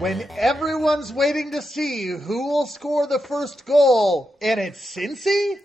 when everyone's waiting to see who will score the first goal, and it's Cincy?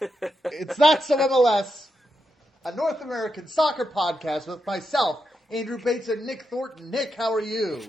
it's not some MLS, a North American soccer podcast with myself, Andrew Bates, and Nick Thornton. Nick, how are you?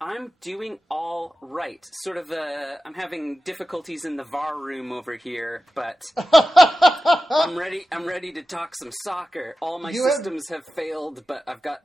I'm doing all right. Sort of, uh, I'm having difficulties in the VAR room over here, but I'm ready. I'm ready to talk some soccer. All my You have- systems have... failed, but I've got.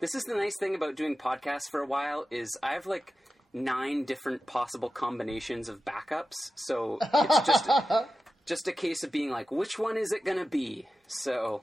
This is the nice thing about doing podcasts for a while is I have like nine different possible combinations of backups. So it's just just a case of being like, which one is it going to be? So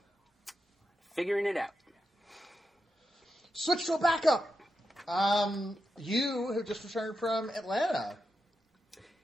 figuring it out. Switch to a backup. Um, you have just returned from Atlanta.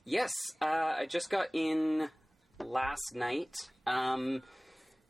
Yes, uh, I just got in last night, um,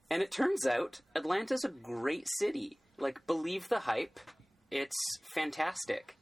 and it turns out Atlanta's a great city. Like, believe the hype, it's fantastic.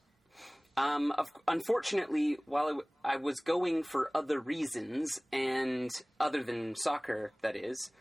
Um, of, unfortunately, while I, w- I was going for other reasons, and other than soccer, that is,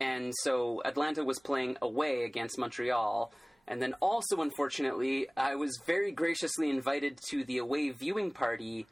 and so Atlanta was playing away against Montreal. And then also, unfortunately, I was very graciously invited to the away viewing party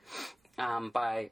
um, by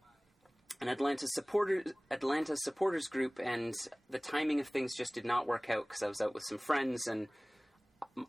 an Atlanta supporter Atlanta supporters group, and the timing of things just did not work out because I was out with some friends, and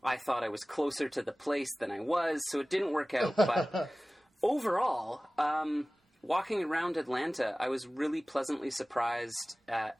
I thought I was closer to the place than I was, so it didn't work out. But overall, um, walking around Atlanta, I was really pleasantly surprised at.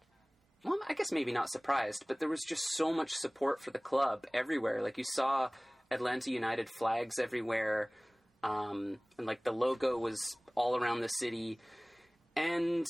Well, I guess maybe not surprised, but there was just so much support for the club everywhere. Like you saw Atlanta United flags everywhere, um, and like the logo was all around the city, and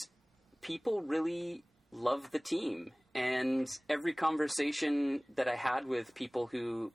people really love the team. And every conversation that I had with people who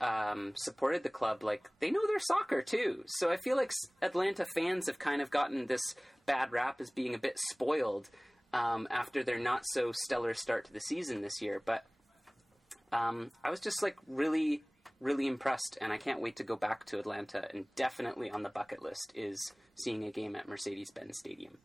um, supported the club, like they know their soccer too. So I feel like Atlanta fans have kind of gotten this bad rap as being a bit spoiled um, after their not so stellar start to the season this year. But um, I was just like really, really impressed, and I can't wait to go back to Atlanta. And definitely on the bucket list is seeing a game at Mercedes-Benz Stadium.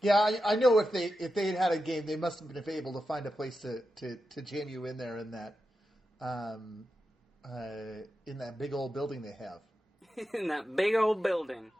Yeah, I, I know if they if they had had a game, they must have been able to find a place to, to, to jam you in there in that um, uh, in that big old building they have. in that big old building.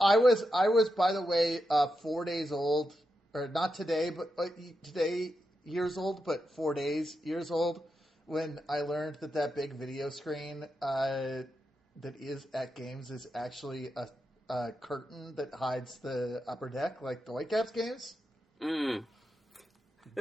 I was I was by the way uh, four days old, or not today, but uh, today years old, but four days years old when I learned that that big video screen uh, that is at games is actually a, a curtain that hides the upper deck, like the Whitecaps games. Mm.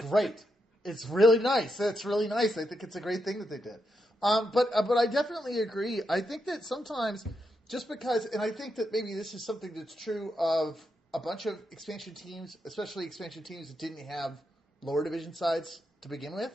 great. It's really nice. It's really nice. I think it's a great thing that they did. Um, but uh, but I definitely agree. I think that sometimes just because, and I think that maybe this is something that's true of a bunch of expansion teams, especially expansion teams that didn't have lower division sides to begin with.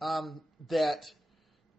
Um, that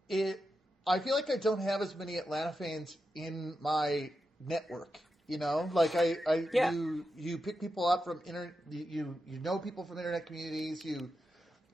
it, I feel like I don't have as many Atlanta fans in my network. You know, like I, I Yeah. you you pick people up from inter, you, you you know people from internet communities. You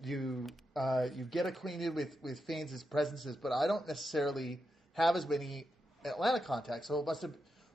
you uh, you get acquainted with with fans' presences, but I don't necessarily have as many Atlanta contacts. So it must have.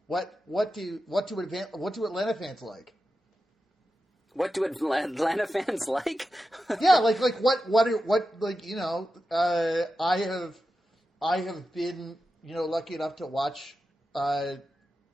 What what do what do Advan- what do Atlanta fans like? What do Atlanta fans like? yeah, like like what what are, what like you know, uh, I have I have been you know lucky enough to watch uh,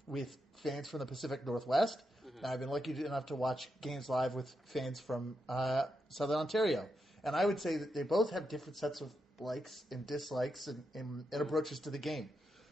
with fans from the Pacific Northwest. And I've been lucky enough to watch games live with fans from uh, Southern Ontario, and I would say that they both have different sets of likes and dislikes and, and, and approaches to the game.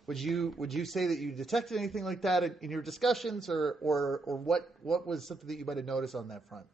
Would you would you say that you detected anything like that in, in your discussions, or, or or what what was something that you might have noticed on that front?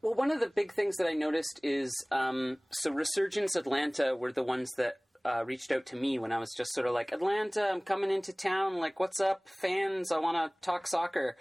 Well, one of the big things that I noticed is um, so Resurgence Atlanta were the ones that uh, reached out to me when I was just sort of like, Atlanta, I'm coming into town. Like, what's up, fans? I want to talk soccer.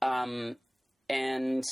Um, and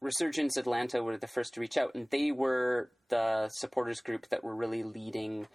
Resurgence Atlanta were the first to reach out, and they were the supporters group that were really leading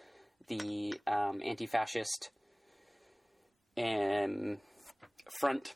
the um, anti fascist um, front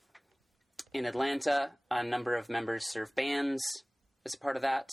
in Atlanta. A number of members serve bands as part of that.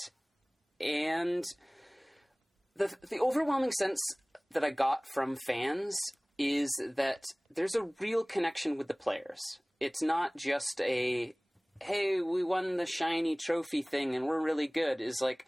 And the, the overwhelming sense that I got from fans is that there's a real connection with the players. It's not just a, hey, we won the shiny trophy thing and we're really good. Is like,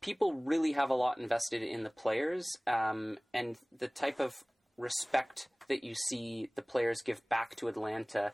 people really have a lot invested in the players um, and the type of respect that you see the players give back to Atlanta,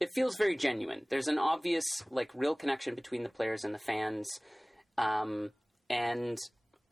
it feels very genuine. There's an obvious, like, real connection between the players and the fans, um, and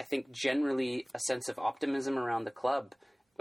I think generally a sense of optimism around the club.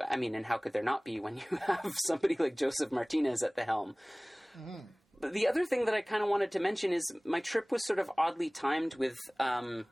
I mean, and how could there not be when you have somebody like Josef Martinez at the helm? Mm-hmm. But the other thing that I kind of wanted to mention is my trip was sort of oddly timed with um,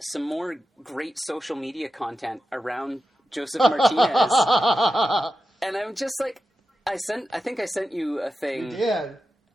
some more great social media content around Josef Martinez. and I'm just like, I sent, I think I sent you a thing. Yeah.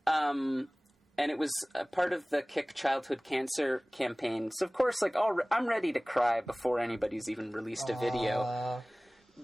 Um, and it was a part of the Kick Childhood Cancer campaign. So of course, like, oh, I'm ready to cry before anybody's even released a video. Uh,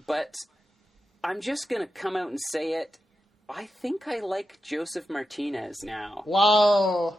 But I'm just gonna come out and say it. I think I like Josef Martinez now. wow.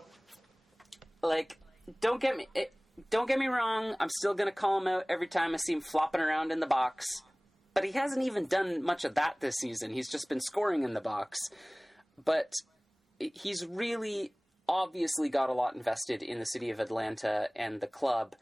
Like, don't get me, it, don't get me wrong. I'm still gonna call him out every time I see him flopping around in the box. But he hasn't even done much of that this season. He's just been scoring in the box. But he's really obviously got a lot invested in the city of Atlanta and the club.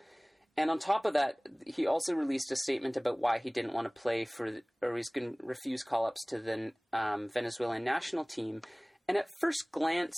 And on top of that, he also released a statement about why he didn't want to play for, or he's going to refuse call ups to the um, Venezuelan national team. And at first glance,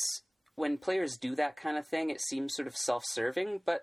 when players do that kind of thing, it seems sort of self serving, but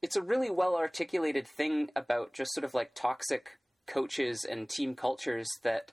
it's a really well articulated thing about just sort of like toxic coaches and team cultures that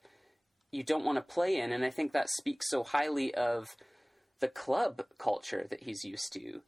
you don't want to play in. And I think that speaks so highly of the club culture that he's used to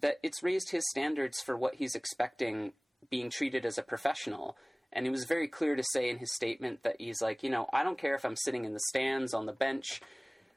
that it's raised his standards for what he's expecting being treated as a professional. And he was very clear to say in his statement that he's like, you know, I don't care if I'm sitting in the stands, on the bench,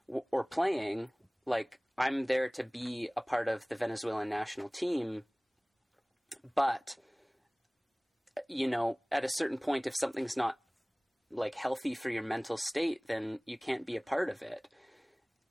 w- or playing. Like, I'm there to be a part of the Venezuelan national team. But, you know, at a certain point, if something's not like healthy for your mental state, then you can't be a part of it.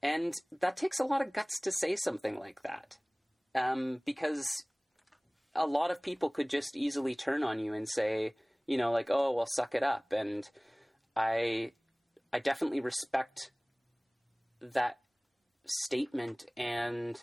And that takes a lot of guts to say something like that um, because a lot of people could just easily turn on you and say, you know, like, oh, well, suck it up. And I, I definitely respect that statement and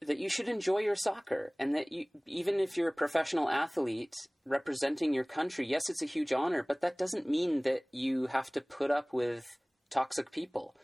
that you should enjoy your soccer and that you even if you're a professional athlete representing your country yes it's a huge honor but that doesn't mean that you have to put up with toxic people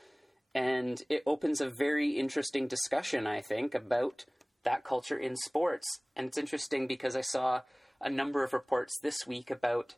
and it opens a very interesting discussion, I think, about that culture in sports. And it's interesting because I saw a number of reports this week about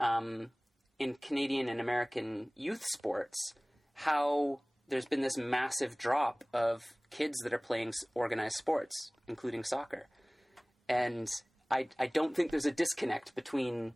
um, in Canadian and American youth sports how there's been this massive drop of kids that are playing organized sports, including soccer. And I, I don't think there's a disconnect between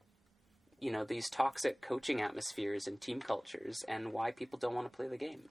you know these toxic coaching atmospheres and team cultures and why people don't want to play the game.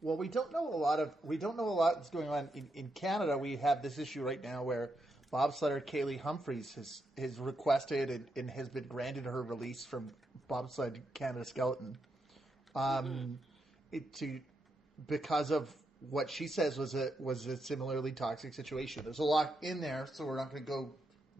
Well, we don't know a lot of we don't know a lot that's going on in, in Canada. We have this issue right now where bobsledder Kaillie Humphries has has requested and, and has been granted her release from bobsled Canada Skeleton, um, mm-hmm. it, to because of what she says was a was a similarly toxic situation. There's a lot in there, so we're not going to go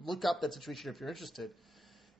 look up that situation if you're interested.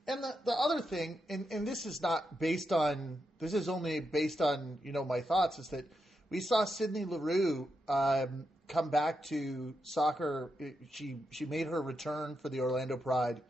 And the, the other thing, and, and this is not based on this is only based on you know my thoughts, is that we saw Sydney Leroux um, come back to soccer. She she made her return for the Orlando Pride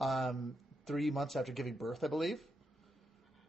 um, three months after giving birth, I believe.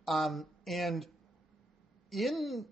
Um, and in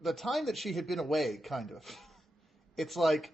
the time that she had been away, kind of, it's like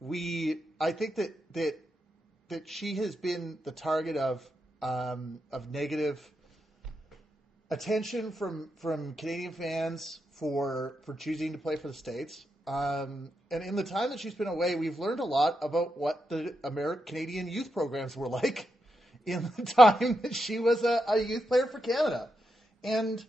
we. I think that that that she has been the target of um, of negative attention from from Canadian fans for for choosing to play for the states. Um, and in the time that she's been away, we've learned a lot about what the American Canadian youth programs were like in the time that she was a, a youth player for Canada. And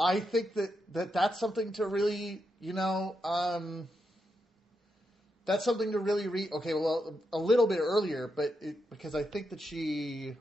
I think that, that that's something to really, you know, um, that's something to really read. Okay, well, a little bit earlier, but it, because I think that she,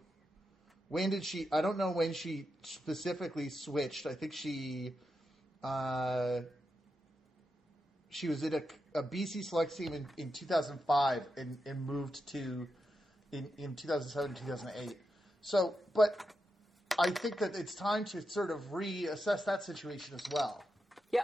when did she? I don't know when she specifically switched. I think she uh, she was in a, a BC select team in, in 2005 and, and moved to in, in 2007 2008. So, but I think that it's time to sort of reassess that situation as well. Yeah,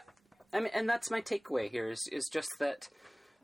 I mean, and that's my takeaway here is is just that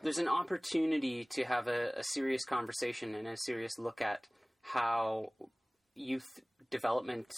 there's an opportunity to have a, a serious conversation and a serious look at how youth development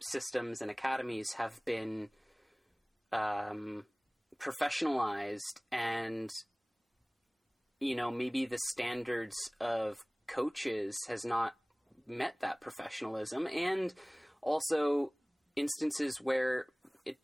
systems and academies have been um, professionalized and you know maybe the standards of coaches has not met that professionalism and also instances where it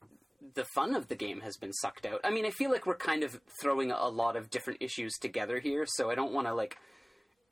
the fun of the game has been sucked out. I mean, I feel like we're kind of throwing a lot of different issues together here, so I don't want to like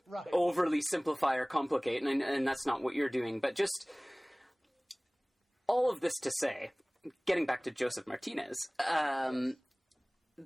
Right. overly simplify or complicate, and, and that's not what you're doing. But just all of this to say, getting back to Josef Martinez, um,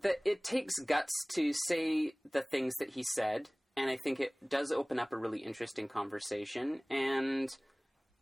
that it takes guts to say the things that he said, and I think it does open up a really interesting conversation. And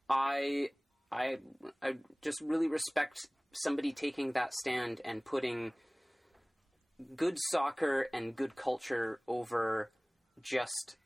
I, I, I just really respect somebody taking that stand and putting good soccer and good culture over just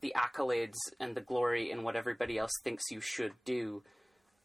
the accolades and the glory and what everybody else thinks you should do.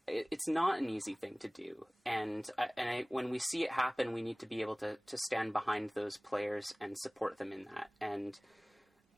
It, it's not an easy thing to do, and I, and I, when we see it happen, we need to be able to to stand behind those players and support them in that. And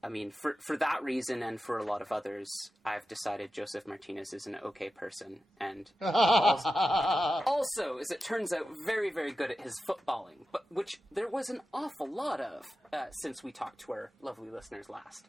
I mean, for for that reason and for a lot of others, I've decided Josef Martinez is an okay person, and also, as it turns out, very very good at his footballing, but which there was an awful lot of uh, since we talked to our lovely listeners last.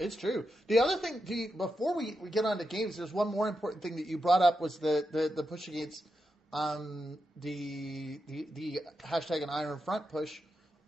It's true. The other thing, before we, we get on to games, there's one more important thing that you brought up was the, the, the push against um, the, the the hashtag an Iron Front push,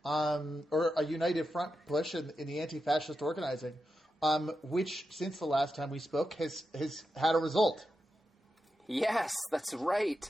um, or a united front push in, in the anti-fascist organizing, um, which since the last time we spoke has has had a result. Yes, that's right.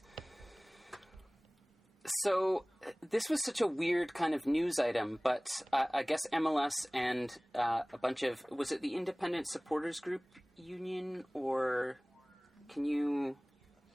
So this was such a weird kind of news item, but uh, I guess MLS and uh, a bunch of was it the Independent Supporters Group Union or can you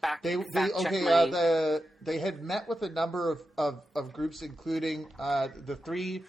back, They, check okay. my Uh, the they had met with a number of, of, of groups, including uh, the three,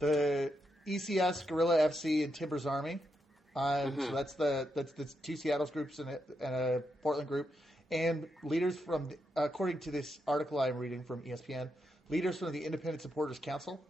the ECS, Gorilla FC, and Timbers Army. Um, So that's the that's the two Seattle's groups and a, and a Portland group, and leaders from the, according to this article I'm reading from ESPN, leaders from the Independent Supporters Council,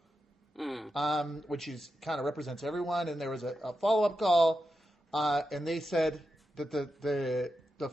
um, which is kind of represents everyone. And there was a, a follow up call, uh, and they said that the the the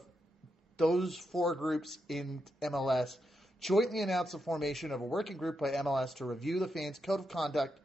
those four groups in MLS jointly announced the formation of a working group by MLS to review the fans' code of conduct,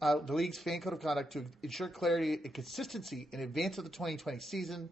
uh, the league's fan code of conduct to ensure clarity and consistency in advance of the 2020 season.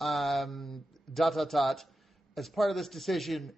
Um, dot dot dot. As part of this decision,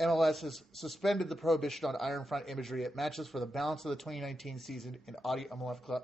MLS has suspended the prohibition on Iron Front imagery at matches for the balance of the 2019 season in Audi MLS, Club,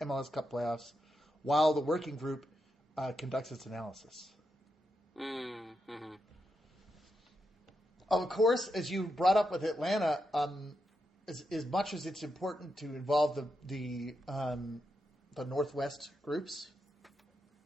MLS Cup playoffs, while the working group uh, conducts its analysis. Mm, mhm. Of course, as you brought up with Atlanta, um, as, as much as it's important to involve the the um, the Northwest groups,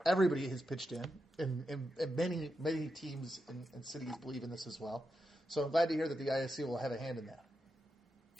everybody has pitched in, and, and, and many many teams and, and cities believe in this as well. So I'm glad to hear that the ISC will have a hand in that.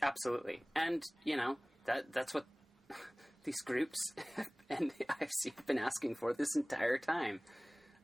Absolutely, and you know that that's what these groups and the IFC have been asking for this entire time.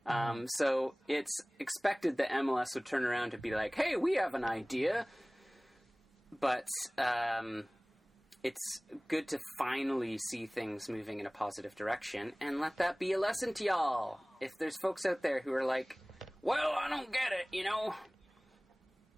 Um, so it's expected that MLS would turn around to be like, "Hey, we have an idea," but um, it's good to finally see things moving in a positive direction, and let that be a lesson to y'all. If there's folks out there who are like, "Well, I don't get it," you know,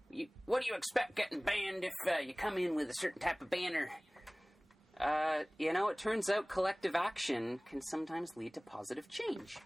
you, what do you expect getting banned if uh, you come in with a certain type of banner? Uh, you know, it turns out collective action can sometimes lead to positive change.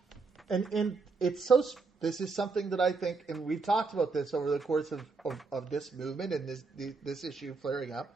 And and it's so. This is something that I think, and we've talked about this over the course of, of, of this movement and this this issue flaring up.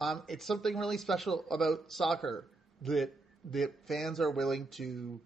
Um, it's something really special about soccer that that fans are willing to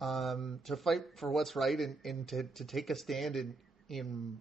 um, to fight for what's right and, and to, to take a stand in in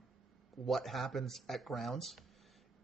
what happens at grounds.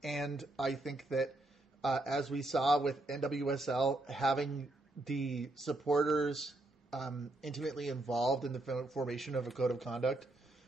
And I think that uh, as we saw with NWSL, having the supporters um, intimately involved in the formation of a code of conduct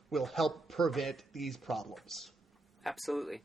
will help prevent these problems. Absolutely.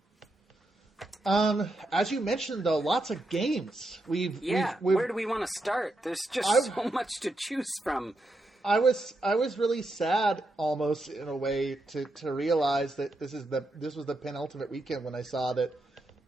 Um, as you mentioned, though, lots of games. We've Yeah. We've, we've, Where do we want to start? There's just I- so much to choose from. I was I was really sad, almost in a way, to, to realize that this is the this was the penultimate weekend when I saw that.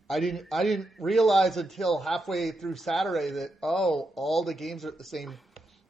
I didn't I didn't realize until halfway through Saturday that oh all the games are at the same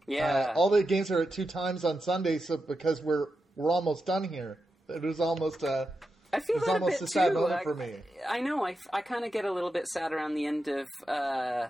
Yeah. Uh, all the games are at two times on Sunday, so because we're we're almost done here. It was almost a. I feel It's almost a, bit a sad moment I, for me. I know. I, I kind of get a little bit sad around the end of uh,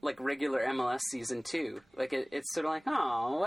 like regular MLS season two. Like it, it's sort of like, oh,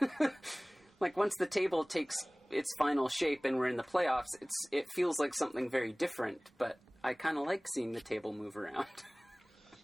what? like once the table takes its final shape and we're in the playoffs, it's it feels like something very different. But I kind of like seeing the table move around.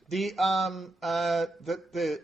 The um uh the the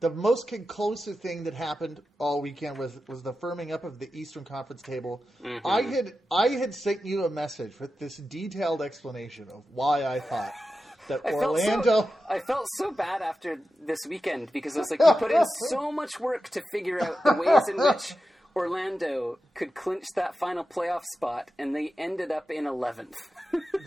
the most conclusive thing that happened all weekend was was the firming up of the Eastern Conference table. Mm-hmm. I had I had sent you a message with this detailed explanation of why I thought that I felt Orlando. so, I felt so bad after this weekend because I was like, you put in so much work to figure out the ways in which Orlando could clinch that final playoff spot, and they ended up in eleventh.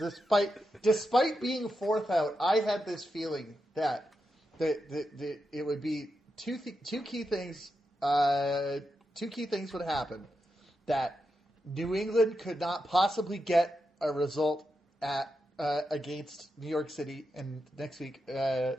despite despite being fourth out, I had this feeling that the, the, the it would be two th- two key things. Uh, two key things would happen that New England could not possibly get a result at uh, against New York City and next week uh,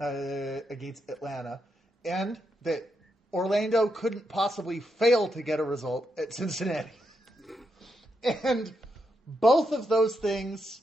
uh, against Atlanta, and that Orlando couldn't possibly fail to get a result at Cincinnati. and both of those things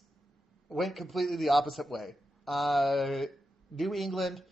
went completely the opposite way. Uh, New England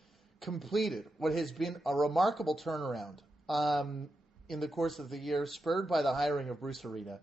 completed what has been a remarkable turnaround um, in the course of the year, spurred by the hiring of Bruce Arena,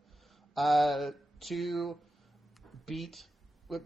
uh, to beat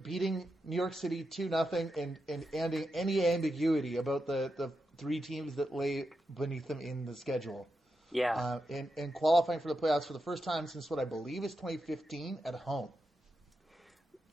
beating New York City two nothing and and ending any ambiguity about the the three teams that lay beneath them in the schedule. Yeah, Uh, and, and qualifying for the playoffs for the first time since what I believe is 2015 at home.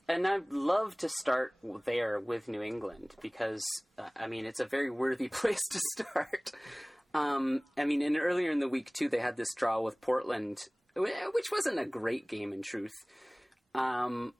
And I'd love to start there with New England because uh, I mean it's a very worthy place to start. Um, I mean, and earlier in the week too, they had this draw with Portland, which wasn't a great game in truth. Um,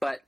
but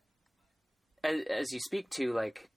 as, as you speak to, like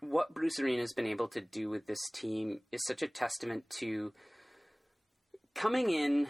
what Bruce Arena has been able to do with this team is such a testament to coming in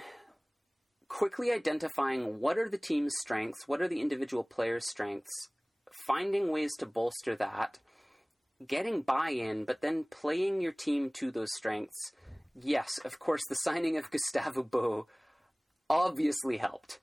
quickly identifying what are the team's strengths, what are the individual players' strengths, finding ways to bolster that, getting buy in, but then playing your team to those strengths. Yes, of course, the signing of Gustavo Bo obviously helped.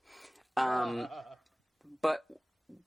Um, but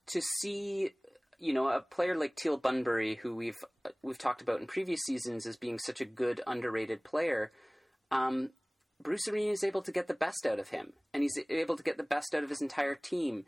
to see, you know, a player like Teal Bunbury, who we've we've talked about in previous seasons as being such a good underrated player, um, Bruce Arena is able to get the best out of him, and he's able to get the best out of his entire team.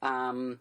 Um,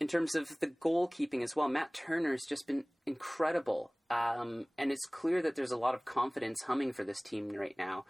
in terms of the goalkeeping as well, Matt Turner has just been incredible, um, and it's clear that there's a lot of confidence humming for this team right now.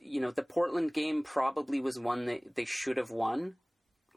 You know, the Portland game probably was one that they should have won,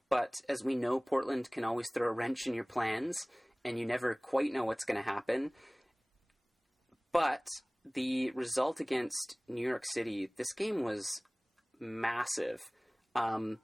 but as we know, Portland can always throw a wrench in your plans, and you never quite know what's going to happen. But the result against New York City, this game was massive. Um,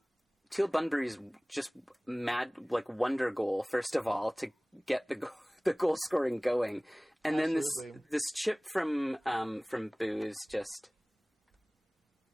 Teal Bunbury's just mad, like wonder goal. First of all, to get the go- the goal scoring going, and then this this chip from um, from Boo is just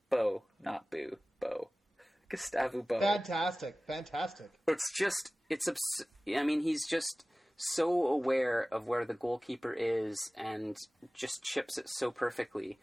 Bo, not Boo, Bo, Gustavo Bo. Fantastic, fantastic. It's just it's abs- I mean, he's just so aware of where the goalkeeper is and just chips it so perfectly.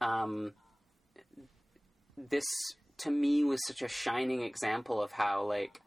Um, this to me was such a shining example of how like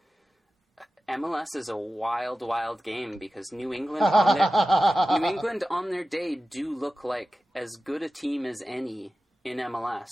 MLS is a wild, wild game because New England on their, New England on their day do look like as good a team as any in MLS.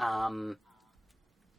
Um,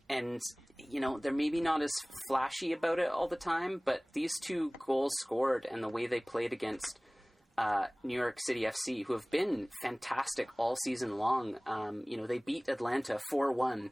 and you know they're maybe not as flashy about it all the time, but these two goals scored and the way they played against uh, New York City FC, who have been fantastic all season long. Um, you know they beat Atlanta four one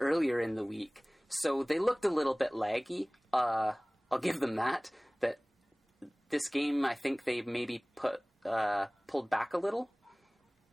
earlier in the week, so they looked a little bit laggy. Uh, I'll give them that. That this game, I think they maybe put uh, pulled back a little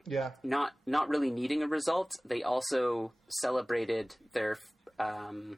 Yeah. not not really needing a result, they also celebrated their um,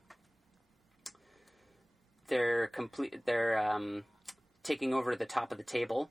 their complete their um, taking over the top of the table.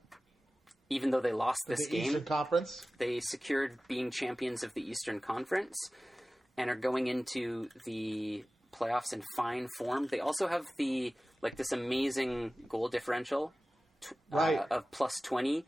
Even though they lost this the game, Eastern Conference. they secured being champions of the Eastern Conference and are going into the playoffs in fine form. They also have the like this amazing goal differential tw- Right. uh, of plus twenty,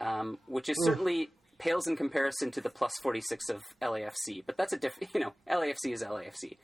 um, which is certainly pales in comparison to the plus forty six of LAFC. But that's a different, you know, LAFC is LAFC.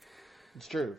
It's true.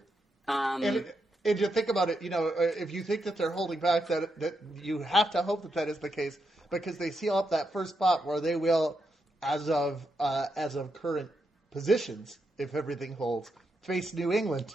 Um, And, and you think about it, you know, uh, if you think that they're holding back, that that you have to hope that that is the case because they seal up that first spot where they will, as of uh, as of current positions, if everything holds, face New England.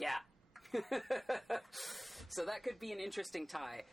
Yeah. so that could be an interesting tie.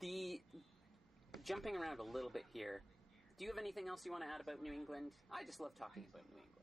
The jumping around a little bit here. Do you have anything else you want to add about New England? I just love talking about New England.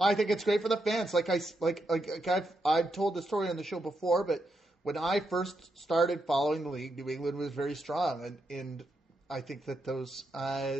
I think it's great for the fans. Like I like like, like I've I've told the story on the show before, but when I first started following the league, New England was very strong, and and I think that those uh,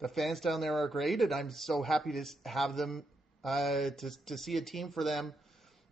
the fans down there are great, and I'm so happy to have them uh, to to see a team for them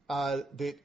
uh, that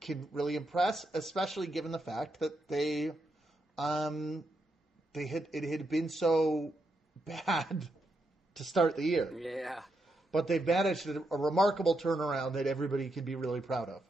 can really impress, especially given the fact that they um they had it had been so bad to start the year Yeah. but they've managed a, a remarkable turnaround that everybody can be really proud of.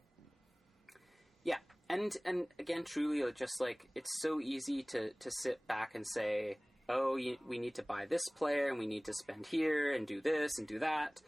Yeah, and and again, truly, just like it's so easy to to sit back and say, "Oh, you, we need to buy this player, and we need to spend here, and do this, and do that."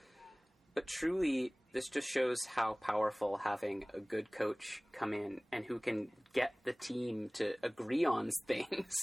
But truly, this just shows how powerful having a good coach come in and who can get the team to agree on things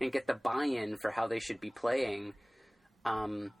and get the buy-in for how they should be playing um,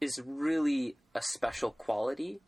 is really a special quality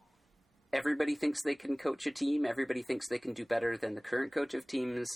everybody thinks they can coach a team. Everybody thinks they can do better than the current coach of teams.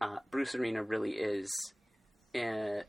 Uh, Bruce Arena really is in,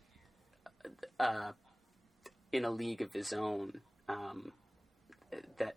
uh, in a league of his own. Um, that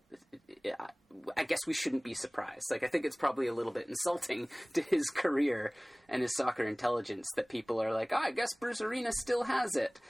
I guess we shouldn't be surprised. Like I think it's probably a little bit insulting to his career and his soccer intelligence that people are like, oh, I guess Bruce Arena still has it.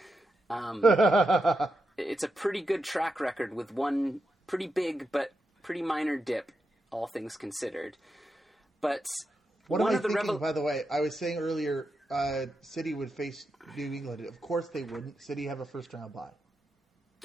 Um, it's a pretty good track record with one pretty big but pretty minor dip, all things considered. But What one am I of the thinking, revel- by the way? I was saying earlier, uh, City would face New England. Of course they wouldn't. City have a first round bye.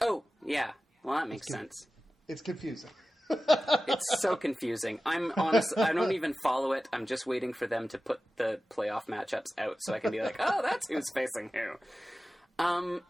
oh yeah, well that makes good. sense. It's confusing. It's so confusing. I'm honest. I don't even follow it. I'm just waiting for them to put the playoff matchups out so I can be like, oh, that's who's facing who. Um,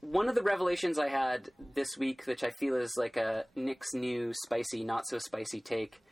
one of the revelations I had this week, which I feel is like a Nick's new spicy, not so spicy take,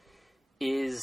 is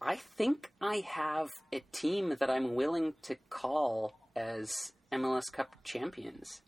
I think I have a team that I'm willing to call as MLS Cup champions.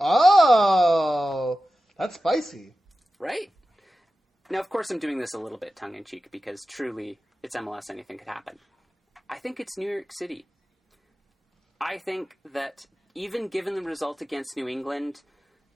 Oh, that's spicy. right? Now, of course, I'm doing this a little bit tongue in cheek because truly, it's MLS, anything could happen. I think it's New York City. I think that even given the result against New England,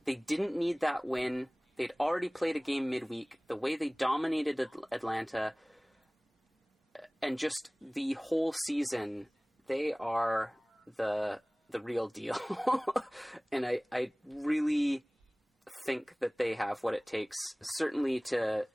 they didn't need that win. They'd already played a game midweek. The way they dominated At- Atlanta uh, and just the whole season, they are the the real deal. and I, I really think that they have what it takes, certainly to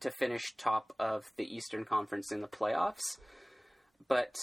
to finish top of the Eastern Conference in the playoffs. But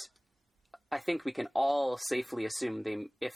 I think we can all safely assume they, if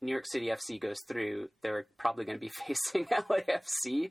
New York City FC goes through, they're probably going to be facing LAFC.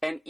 And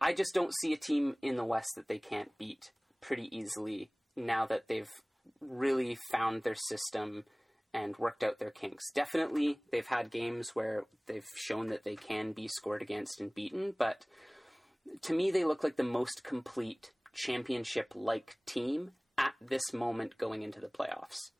I just don't see a team in the West that they can't beat pretty easily now that they've really found their system and worked out their kinks. Definitely, they've had games where they've shown that they can be scored against and beaten, but to me, they look like the most complete championship like team at this moment going into the playoffs.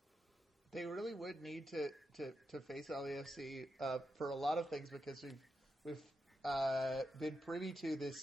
They really would need to, to, to face LAFC uh, for a lot of things because we've we've uh, been privy to this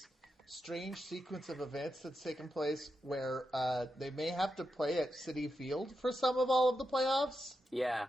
strange sequence of events that's taken place where uh, they may have to play at Citi Field for some of all of the playoffs. Yeah.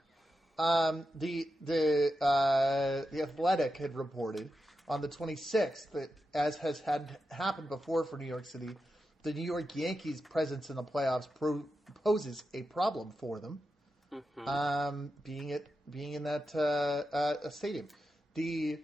Um, the the uh, the Athletic had reported on the 26th that, as has had happened before for New York City, the New York Yankees' presence in the playoffs pro- poses a problem for them. Um, being it being in that uh, uh, stadium, the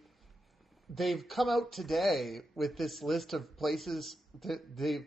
they've come out today with this list of places that they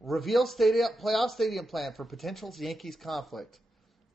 reveal stadium playoff stadium plan for potential Yankees conflict,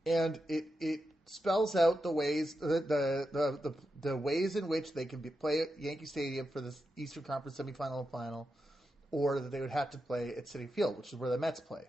and it it spells out the ways the the the, the, the ways in which they can be, play at Yankee Stadium for the Eastern Conference semifinal and final, or that they would have to play at Citi Field, which is where the Mets play.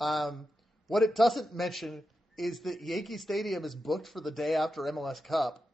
Um, what it doesn't mention is that Yankee Stadium is booked for the day after MLS Cup.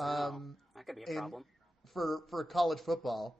Um, that could be a problem. for for college football.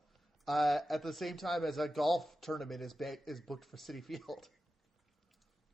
uh, at the same time as a golf tournament is ba- is booked for Citi Field.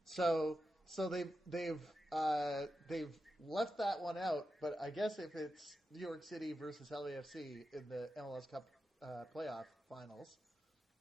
So so they've they've uh, they've left that one out, but I guess if it's New York City versus LAFC in the MLS Cup uh, playoff finals,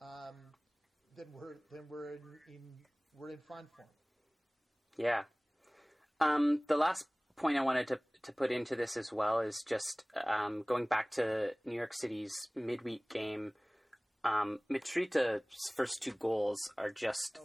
um, then we're then we're in, in we're in fine form. Yeah. Um, the last point I wanted to to put into this as well is just um, going back to New York City's midweek game. Um, Mitrita's first two goals are just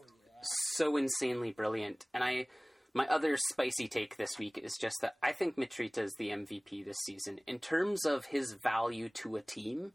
so insanely brilliant, and I my other spicy take this week is just that I think Mitrita is the MVP this season in terms of his value to a team.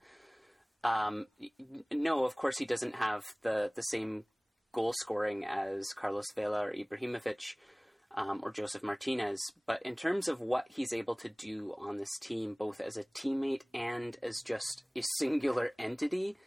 Um, no, of course he doesn't have the the same goal scoring as Carlos Vela or Ibrahimovic um, or Josef Martinez, but in terms of what he's able to do on this team, both as a teammate and as just a singular entity,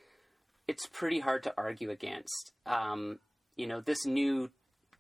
it's pretty hard to argue against. Um, you know, this new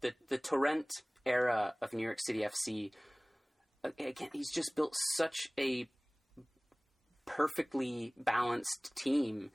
the the Torrent era of New York City FC. Again, he's just built such a perfectly balanced team.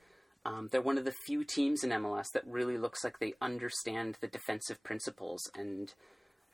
Um, they're one of the few teams in MLS that really looks like they understand the defensive principles and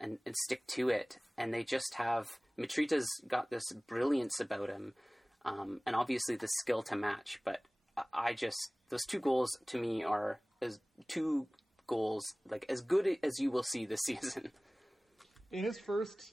and, and stick to it. And they just have Mitrita's got this brilliance about him, um, and obviously the skill to match. But I just those two goals to me are as two goals like as good as you will see this season. In his first,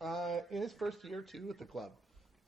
uh, in his first year too with the club,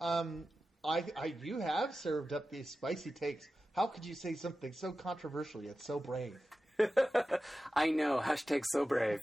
um, I, I you have served up these spicy takes. How could you say something so controversial yet so brave? I know. Hashtag so brave.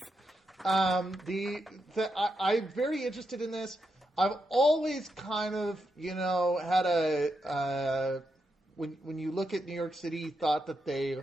Um, the, the I, I'm very interested in this. I've always kind of, you know, had a uh, when when you look at New York City, thought that they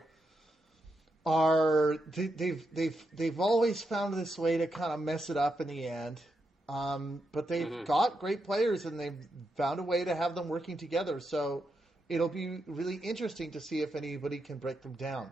are they, they've they've they've always found this way to kind of mess it up in the end. Um, but they've Mm-hmm. got great players and they've found a way to have them working together. So it'll be really interesting to see if anybody can break them down.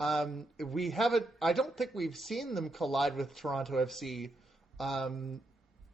Um, we haven't. I don't think we've seen them collide with Toronto FC um,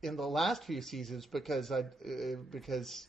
in the last few seasons because I, uh, because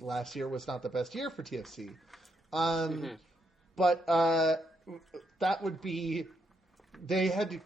last year was not the best year for TFC. Um, But uh, that would be they had to,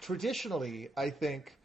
traditionally, I think,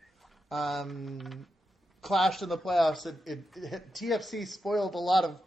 um, clashed in the playoffs. And it, it, TFC spoiled a lot of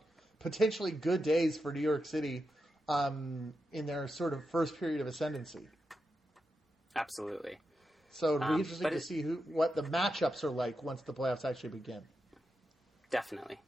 potentially good days for New York City um, in their sort of first period of ascendancy. Absolutely. So it'll be Um, interesting to it- see who what the matchups are like once the playoffs actually begin. Definitely.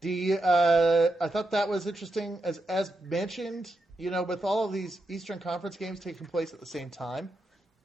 The uh, I thought that was interesting as as mentioned. You know, with all of these Eastern Conference games taking place at the same time,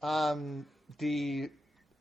um, the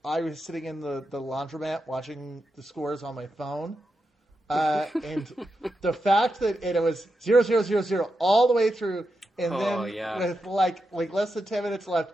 I was sitting in the the laundromat watching the scores on my phone, uh, and the fact that it was zero zero zero zero all the way through, and Oh, then yeah. with like like less than ten minutes left.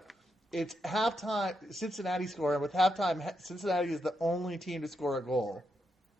It's halftime. Cincinnati score, and with halftime, Cincinnati is the only team to score a goal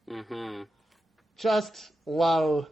hmm just wow.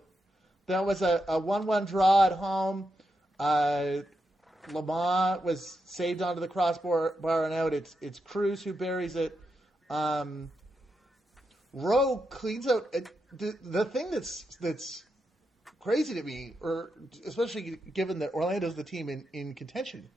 That was a, a 1 1 draw at home. Uh, Lamah was saved onto the crossbar bar and out. It's it's Cruz who buries it. Um, Rowe cleans out it, the the thing that's that's crazy to me, or especially given that Orlando's the team in, in contention,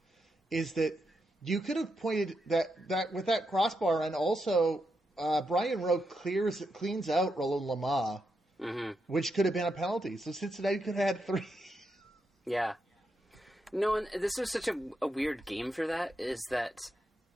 is that you could have pointed that that with that crossbar and also uh, Brian Rowe clears cleans out Roland Lamah, hmm which could have been a penalty. So Cincinnati could have had three. Yeah. No, and this was such a, a weird game for that. Is that,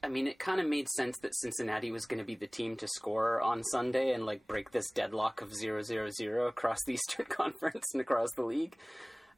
I mean, it kind of made sense that Cincinnati was going to be the team to score on Sunday and like break this deadlock of 0-0-0 across the Eastern Conference and across the league.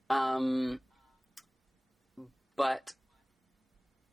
Um, but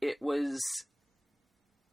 it was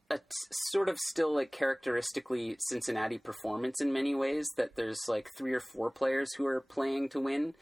a t- sort of still like characteristically Cincinnati performance in many ways that there's like three or four players who are playing to win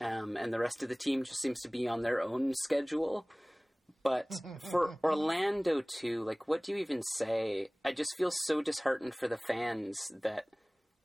um, and the rest of the team just seems to be on their own schedule. But for Orlando too, like what do you even say? I just feel so disheartened for the fans that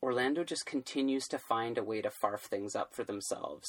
Orlando just continues to find a way to farf things up for themselves.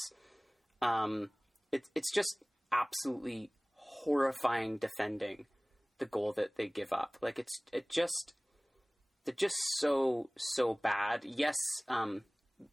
Um, it's it's just absolutely horrifying defending the goal that they give up. Like it's it just they're just so so bad. Yes, um,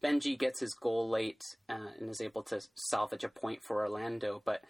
Benji gets his goal late uh, and is able to salvage a point for Orlando, but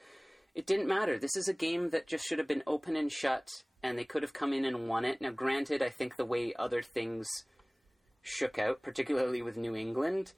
it didn't matter. This is a game that just should have been open and shut, and they could have come in and won it. Now, granted, I think the way other things shook out, particularly with New England,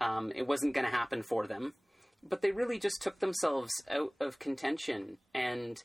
um, it wasn't going to happen for them. But they really just took themselves out of contention. And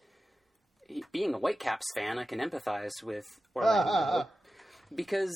being a Whitecaps fan, I can empathize with Orlando because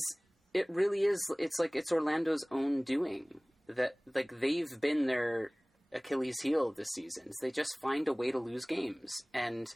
it really is. It's like it's Orlando's own doing that. Like they've been their Achilles heel this season. They just find a way to lose games, and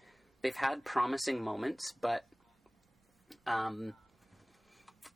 they've had promising moments, but um,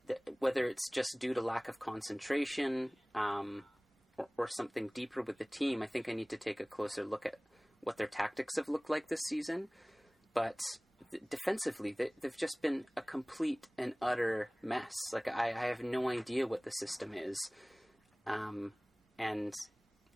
th- whether it's just due to lack of concentration um, or, or something deeper with the team, I think I need to take a closer look at what their tactics have looked like this season. But defensively, they, they've just been a complete and utter mess. Like I, I have no idea what the system is, um, and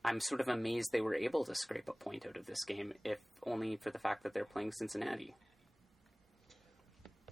I'm sort of amazed they were able to scrape a point out of this game, if only for the fact that they're playing Cincinnati.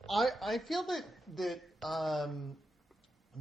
I, I feel that that um,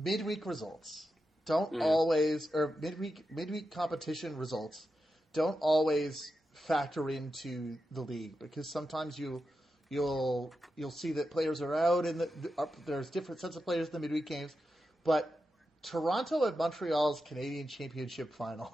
midweek results don't always, or midweek midweek competition results don't always factor into the league because sometimes you you'll you'll see that players are out and the, the, there's different sets of players in the midweek games, but Toronto and Montreal's Canadian Championship final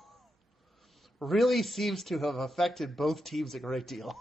really seems to have affected both teams a great deal.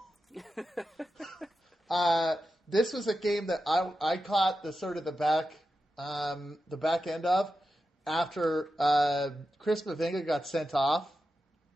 uh, this was a game that I, I caught the sort of the back um, the back end of after uh, Chris Mavinga got sent off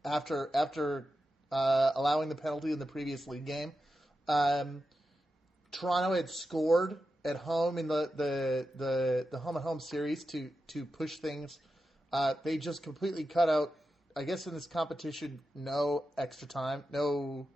after after uh, allowing the penalty in the previous league game. Um, Toronto had scored at home in the, the, the, the home and home series to to push things. Uh, they just completely cut out. I guess in this competition, no extra time, no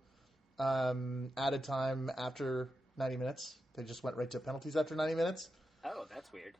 um, added time after 90 minutes. They just went right to penalties after 90 minutes. Oh, that's weird.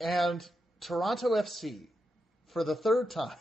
And Toronto FC, for the third time,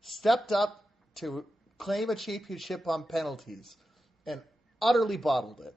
stepped up to claim a championship on penalties and utterly bottled it.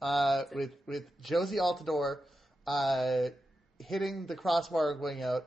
Uh, with with Jozy Altidore uh, hitting the crossbar and going out,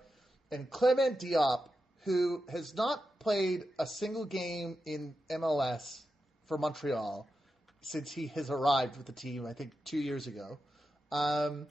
and Clement Diop, who has not played a single game in MLS for Montreal since he has arrived with the team, I think two years ago, um,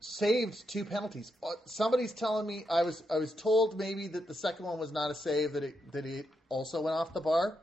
saved two penalties. Uh, Somebody's telling me I was I was told maybe that the second one was not a save that it that it also went off the bar,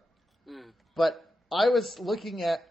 but I was looking at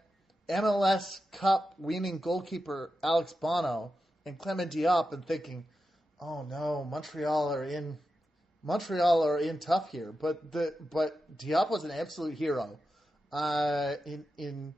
MLS Cup winning goalkeeper Alex Bono and Clement Diop and thinking, oh no, Montreal are in Montreal are in tough here. But the but Diop was an absolute hero uh, in in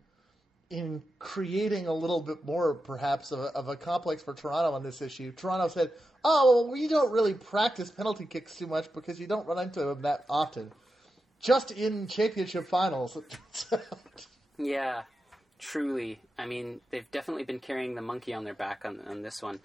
in creating a little bit more perhaps of a, of a complex for Toronto on this issue. Toronto said, "Oh, well, we don't really practice penalty kicks too much because you don't run into them that often." Just in championship finals. Yeah, truly. I mean, they've definitely been carrying the monkey on their back on on this one.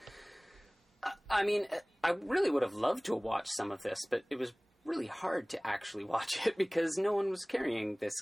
I- mean, I really would have loved to watch some of this, but it was really hard to actually watch it because no one was carrying this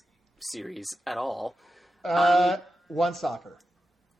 series at all. uh, one soccer.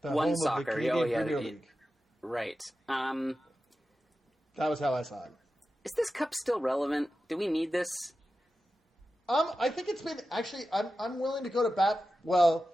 The One home of the Soccer, Canadian oh, yeah, Premier the- League. Right. Um, That was how I saw it. is this cup still relevant? Do we need this? Um, I think it's been actually. I'm I'm willing to go to bat. Well,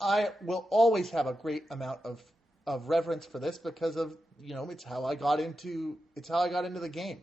I will always have a great amount of of reverence for this because of you know it's how I got into it's how I got into the game.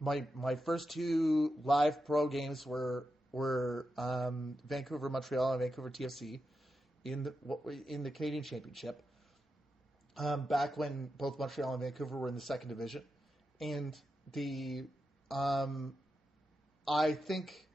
My my first two live pro games were were um, Vancouver Montreal and Vancouver TFC in the in the Canadian Championship. Um, back when both Montreal and Vancouver were in the second division, and the um, I think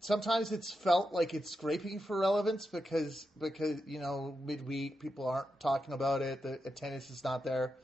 sometimes it's felt like it's scraping for relevance because because you know midweek people aren't talking about it, the attendance is not there,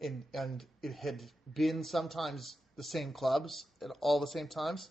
and and it had been sometimes the same clubs at all the same times,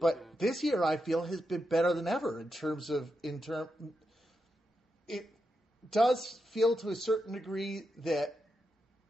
but this year I feel has been better than ever in terms of in term. It does feel to a certain degree that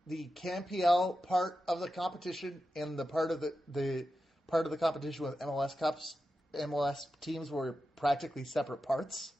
the CAMPL part of the competition and the part of the, the part of the competition with MLS Cups, MLS teams were practically separate parts.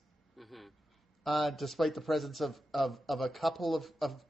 Uh, despite the presence of, of, of a couple of, of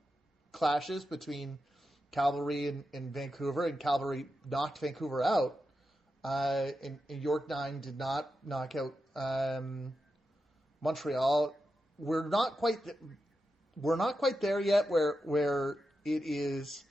clashes between Cavalry and, in Vancouver, and Cavalry knocked Vancouver out. Uh, and, and York Nine did not knock out um, Montreal. We're not quite th- we're not quite there yet, where where it is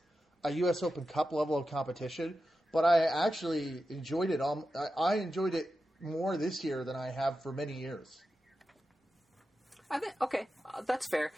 a U.S. Open Cup level of competition. But I actually enjoyed it. Um, I, I enjoyed it more this year than I have for many years. I think okay, uh, that's fair.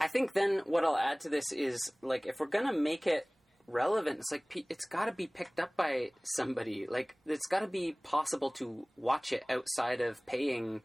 I think then what I'll add to this is like if we're gonna make it relevant, it's like it's got to be picked up by somebody. Like it's got to be possible to watch it outside of paying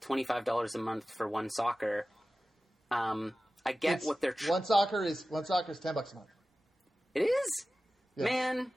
twenty five dollars a month for one soccer. Um, I get It's- what they're tr- one soccer is one soccer is ten bucks a month. It is? Yeah. Man,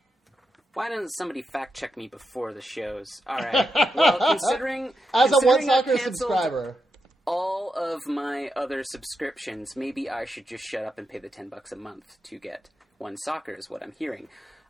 why didn't somebody fact check me before the shows? All right. Well, considering As a one soccer subscriber, all of my other subscriptions, maybe I should just shut up and pay the ten bucks a month to get one soccer. Is what I'm hearing.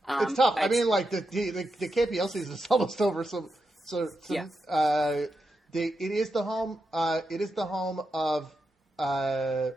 Um, it's tough. I I'd- mean, like the the, the, the KPL season is almost over. So so, so Yeah. uh, they it is the home. Uh, it is the home of uh,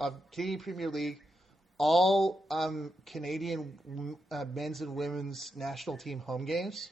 of Canadian Premier League. All um, Canadian uh, men's and women's national team home games,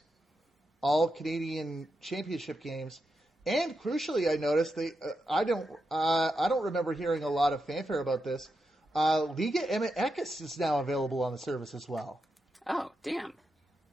all Canadian championship games, and crucially, I noticed they. Uh, I don't. Uh, I don't remember hearing a lot of fanfare about this. Uh, Liga MX is now available on the service as well. oh, damn.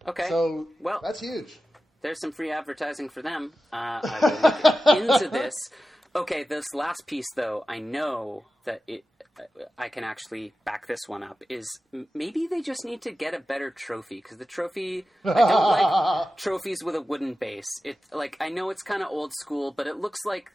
Okay. So well, that's huge. there's some free advertising for them. Uh, I will look into this. Okay, this last piece, though, I know that it. I can actually back this one up. Is maybe they just need to get a better trophy because the trophy I don't like trophies with a wooden base. It like I know it's kind of old school, but it looks like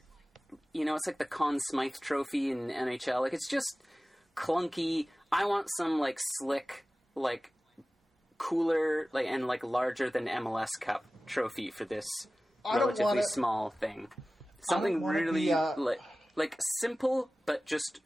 you know it's like the Conn Smythe Trophy in NHL. Like it's just clunky. I want some like slick, like cooler, like and like larger than MLS Cup trophy for this I relatively wanna- small thing. Something really be, uh, like like simple but just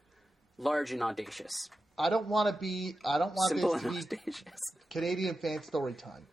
large and audacious. I don't want to be. I don't want Simple this to be audacious. Canadian fan story time.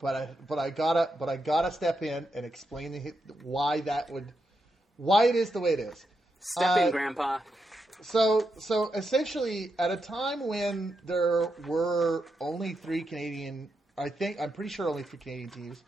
But I but I gotta but I gotta step in and explain the, why that would why it is the way it is. Step Uh, in, Grandpa. So so essentially, at a time when there were only three Canadian, I think I'm pretty sure only three Canadian teams,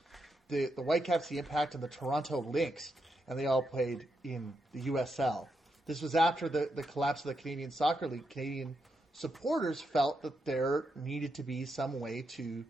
the the Whitecaps, the Impact, and the Toronto Lynx, and they all played in the USL. This was after the the collapse of the Canadian Soccer League. Canadian supporters felt that there needed to be some way to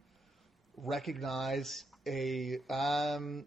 recognize a um,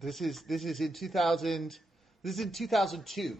this is this is in 2000 this is in 2002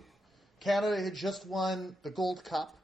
canada had just won the gold cup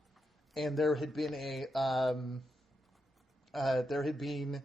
and there had been a um, uh, there had been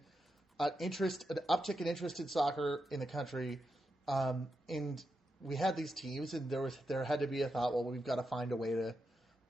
an interest an uptick in interest in soccer in the country um, and we had these teams and there was there had to be a thought well we've got to find a way to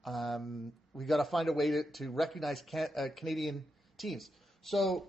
um, we got to find a way to, to recognize can, uh, Canadian teams. So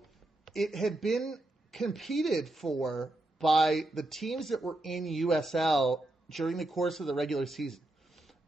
it had been competed for by the teams that were in USL during the course of the regular season,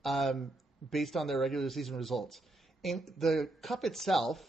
um, based on their regular season results. And the cup itself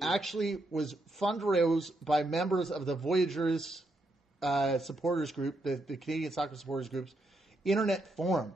actually was fundraised by members of the Voyageurs uh, supporters group, the, the Canadian soccer supporters group's internet forum.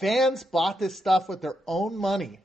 Fans bought this stuff with their own money.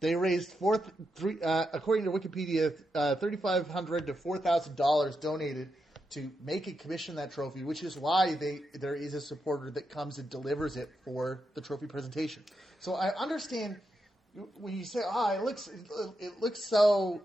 They raised four, three, uh, according to Wikipedia, uh, thirty-five hundred to four thousand dollars donated to make and commission that trophy, which is why they there is a supporter that comes and delivers it for the trophy presentation. So I understand when you say, "Ah, it looks it looks so."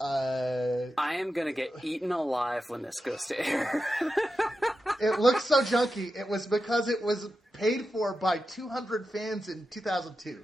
Uh, I am gonna get eaten alive when this goes to air. it looks so junky. It was because it was paid for by 200 fans in 2002.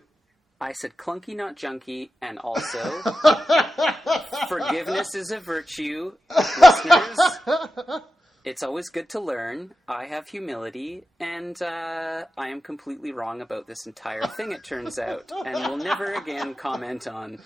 I said clunky, not junky, and also forgiveness is a virtue. Listeners, it's always good to learn. I have humility, and uh, I am completely wrong about this entire thing, it turns out, and will never again comment on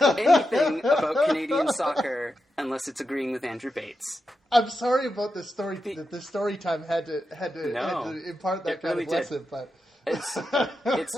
anything about Canadian soccer unless it's agreeing with Andrew Bates. I'm sorry about the story. That the story time had to had to, No. had to impart that kind really of did. lesson, but It's it's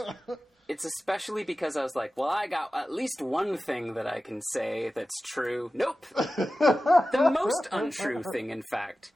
it's especially because I was like, well, I got at least one thing that I can say that's true. Nope, the most untrue thing, in fact.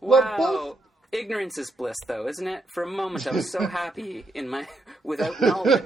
Well, Wow. both- Ignorance is bliss, though, isn't it? For a moment, I was so happy in my without knowledge.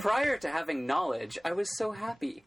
Prior to having knowledge, I was so happy.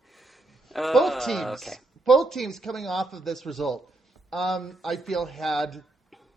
both teams, okay. both teams coming off of this result, um, I feel had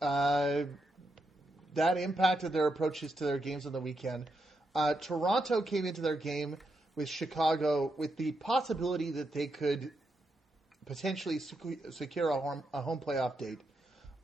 uh, that impacted their approaches to their games on the weekend. Uh, Toronto came into their game with Chicago with the possibility that they could potentially secure a home, a home playoff date.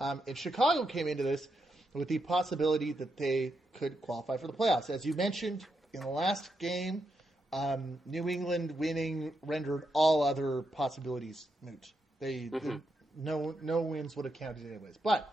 Um, and Chicago came into this with the possibility that they could qualify for the playoffs. As you mentioned in the last game, um, New England winning rendered all other possibilities moot. They, they no no wins would have counted anyways. But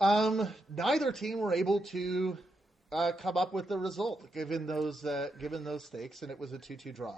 um, neither team were able to uh, come up with the result given those uh, given those stakes, and it was a two two draw.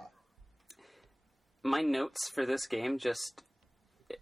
My notes for this game just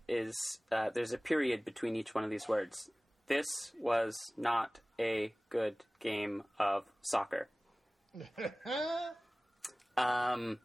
is uh, there's a period between each one of these words. This was not a good game of soccer. Um,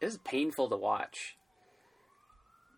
it was painful to watch.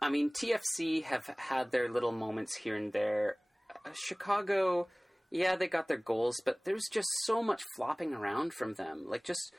I mean, TFC have had their little moments here and there. Uh, Chicago, yeah, they got their goals, but there's just so much flopping around from them. Like just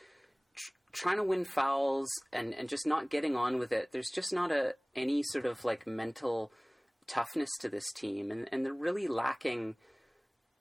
trying to win fouls and and just not getting on with it. There's just not a any sort of like mental toughness to this team, and and they're really lacking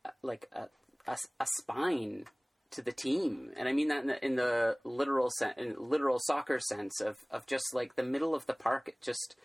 uh, like a, a, a spine to the team, and I mean that in the, in the literal sen- in literal soccer sense of of just like the middle of the park. It just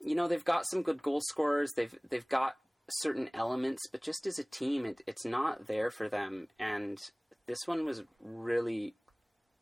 you know they've got some good goal scorers. They've they've got certain elements, but just as a team, it, it's not there for them. And this one was really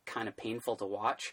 kind of painful to watch.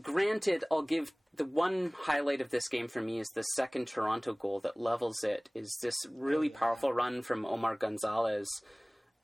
Granted, I'll give the one highlight of this game for me is the second Toronto goal that levels it. Is this really powerful run from Omar Gonzalez,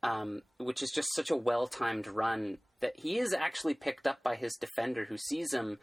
um, which is just such a well timed run that he is actually picked up by his defender who sees him,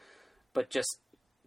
but just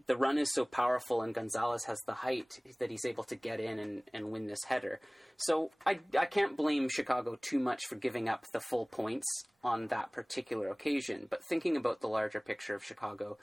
the run is so powerful and Gonzalez has the height that he's able to get in and, and win this header. So I, I can't blame Chicago too much for giving up the full points on that particular occasion. But thinking about the larger picture of Chicago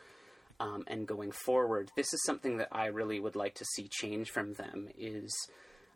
um, and going forward, this is something that I really would like to see change from them is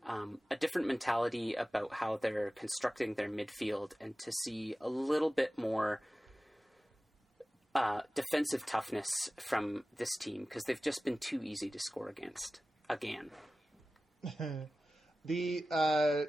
um, a different mentality about how they're constructing their midfield and to see a little bit more uh, defensive toughness from this team because they've just been too easy to score against again. The uh,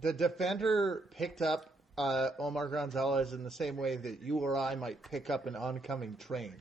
the defender picked up uh, Omar Gonzalez in the same way that you or I might pick up an oncoming train.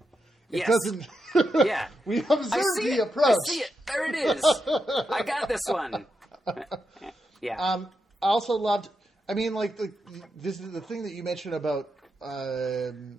It Yes. doesn't. Yeah. we I observed the it. approach. I see it. There it is. I got this one. Yeah. Um, I also loved. I mean, like the this is the thing that you mentioned about um,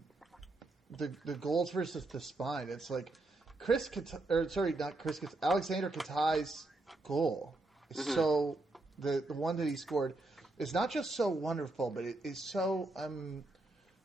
the the goals versus the spine. It's like Chris, Kata- or sorry, not Chris, Kata- Alexander Katai's goal. is So the the one that he scored is not just so wonderful, but it is so um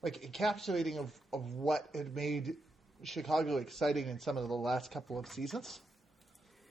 like encapsulating of of what had made Chicago exciting in some of the last couple of seasons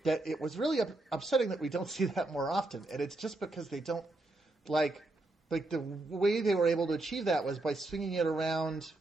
that it was really up- upsetting that we don't see that more often, and it's just because they don't like like the way they were able to achieve that was by swinging it around,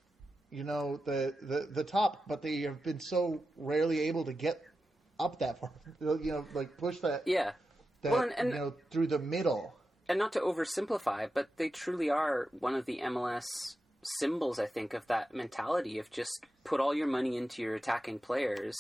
you know, the the, the top, but they have been so rarely able to get up that far, you know, like push that yeah. that Well, and- and- you know through the middle. and not to oversimplify, but they truly are one of the MLS symbols, I think, of that mentality of just put all your money into your attacking players,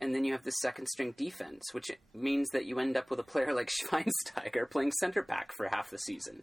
and then you have the second string defense, which means that you end up with a player like Schweinsteiger playing center back for half the season.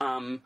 Um,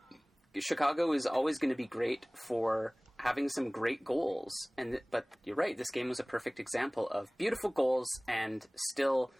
Chicago is always going to be great for having some great goals, and but you're right. This game was a perfect example of beautiful goals, and still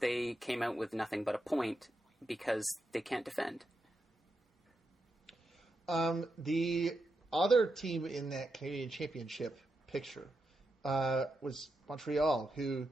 they came out with nothing but a point because they can't defend. Um, the other team in that Canadian Championship picture uh, was Montreal, who,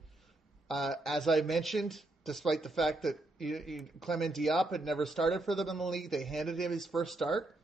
uh, as I mentioned, despite the fact that you, you, Clement Diop had never started for them in the league, they handed him his first start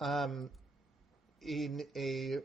um, in a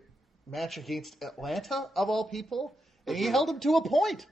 match against Atlanta, of all people, and he held him to a point.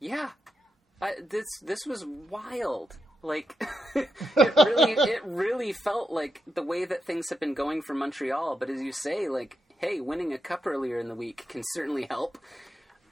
Yeah, I, this this was wild. Like it really it really felt like the way that things have been going for Montreal. But as you say, like hey, winning a cup earlier in the week can certainly help.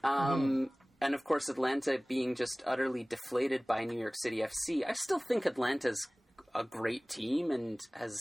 Um, And of course, Atlanta being just utterly deflated by New York City FC. I still think Atlanta's a great team and has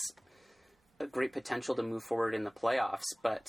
a great potential to move forward in the playoffs. But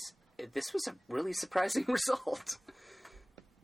this was a really surprising result.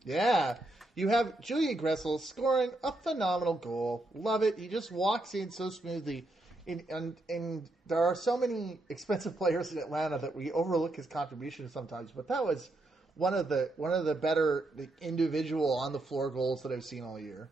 Yeah. You have Julian Gressel scoring a phenomenal goal. Love it. He just walks in so smoothly. And, and, and there are so many expensive players in Atlanta that we overlook his contribution sometimes. But that was one of the one of the better individual on the floor goals that I've seen all year.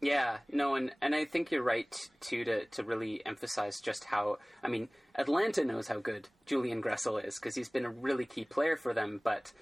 Yeah, no, and, and I think you're right too to to really emphasize just how I mean Atlanta knows how good Julian Gressel is because he's been a really key player for them. But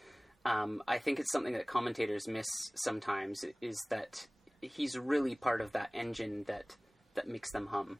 um, I think it's something that commentators miss sometimes is that he's really part of that engine that that makes them hum.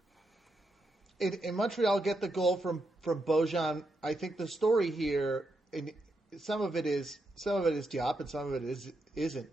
In, in Montreal, get the goal from from Bojan. I think the story here, and some of it is some of it is Diop, and some of it is isn't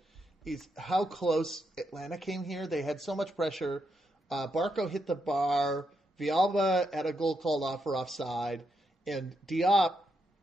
is how close Atlanta came here. They had so much pressure. Uh, Barco hit the bar. Villalba had a goal called off for offside, and Diop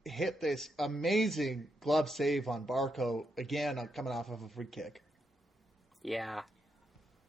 hit this amazing glove save on Barco again, coming off of a free kick. Yeah,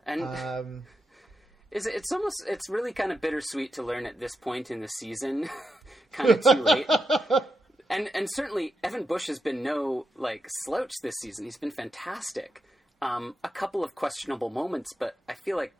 and Um, is it, it's almost it's really kind of bittersweet to learn at this point in the season, kind of too late. and and certainly Evan Bush has been no like slouch this season. He's been fantastic. Um, a couple of questionable moments, but I feel like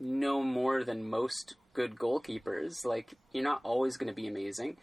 no more than most good goalkeepers. Like you're not always going to be amazing.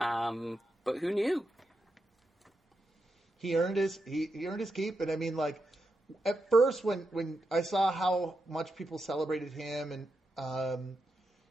Um, but who knew? he earned his he, he earned his keep and i mean like at first when when i saw how much people celebrated him and um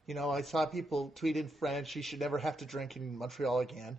you know i saw people tweet in french he should never have to drink in montreal again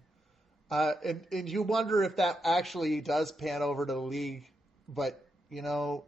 uh and and you wonder if that actually does pan over to the league but you know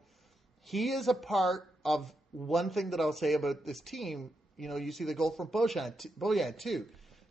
he is a part of one thing that i'll say about this team. You know you see the goal from bojan t- bojan too.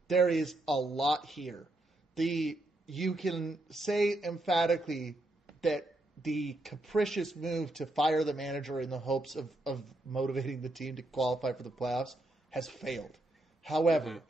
There is a lot here. The you can say emphatically that the capricious move to fire the manager in the hopes of, of motivating the team to qualify for the playoffs has failed. However,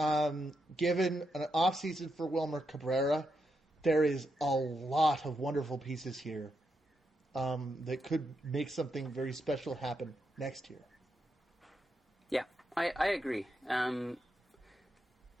um, given an offseason for Wilmer Cabrera, there is a lot of wonderful pieces here um, that could make something very special happen next year. Yeah, I, I agree. Um,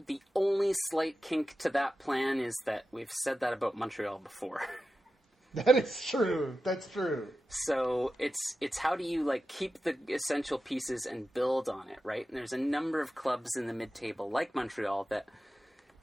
the only slight kink to that plan is that we've said that about Montreal before. That is true. That's true. So it's it's how do you like keep the essential pieces and build on it, right? And there's a number of clubs in the mid table like Montreal that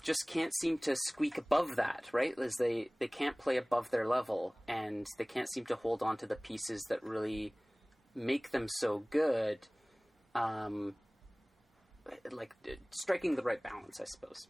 just can't seem to squeak above that, right? As they they can't play above their level and they can't seem to hold on to the pieces that really make them so good. Um, like striking the right balance, I suppose.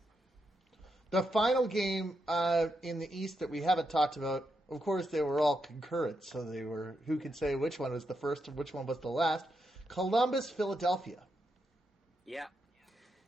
The final game uh, in the East that we haven't talked about, of course, they were all concurrent, so they were. Who can say which one was the first and which one was the last? Columbus, Philadelphia. Yeah.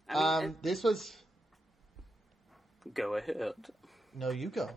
I mean, Um, this was go ahead. no, you go.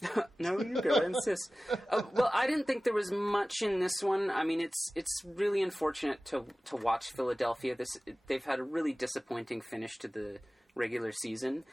no, you go insist. Uh, well, I didn't think there was much in this one. I mean, it's it's really unfortunate to to watch Philadelphia. This they've had a really disappointing finish to the regular season.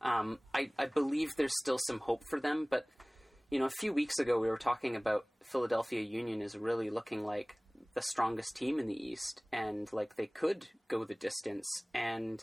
Um, I I believe there's still some hope for them, but you know, a few weeks ago we were talking about Philadelphia Union is really looking like the strongest team in the East, and like they could go the distance. And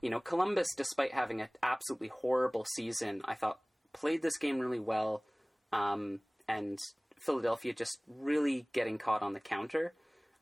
you know, Columbus, despite having an absolutely horrible season, I thought played this game really well, um, and Philadelphia just really getting caught on the counter.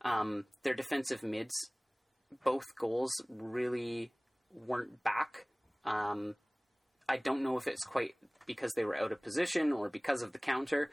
Um, their defensive mids, both goals really weren't back. Um, I don't know if it's quite because they were out of position or because of the counter,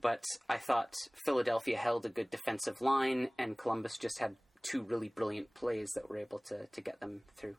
but I thought Philadelphia held a good defensive line, and Columbus just had two really brilliant plays that were able to, to get them through.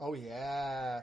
Oh yeah.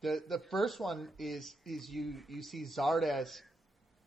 The the first one is is you you see Zardes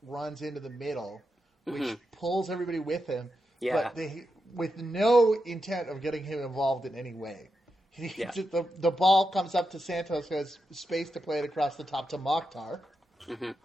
runs into the middle, which mm-hmm. pulls everybody with him. Yeah. But they with no intent of getting him involved in any way. He Yeah. the the ball comes up to Santos, who has space to play it across the top to Mokhtar. Mhm.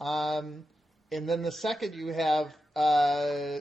Um, and then the second you have uh,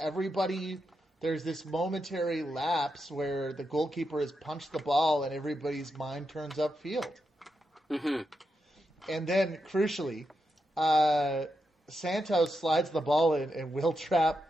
everybody. There's this momentary lapse where the goalkeeper has punched the ball and everybody's mind turns upfield. hmm And then, crucially, uh, Santos slides the ball in and Wil Trapp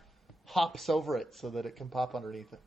hops over it so that it can pop underneath it.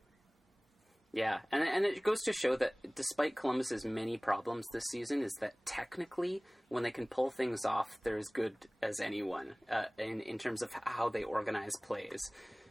Yeah, and and it goes to show that despite Columbus's many problems this season, is that technically when they can pull things off, they're as good as anyone uh, in in terms of how they organize plays,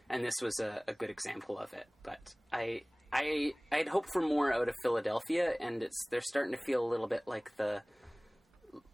and this was a, a good example of it. But I. I I'd hoped for more out of Philadelphia, and it's they're starting to feel a little bit like the,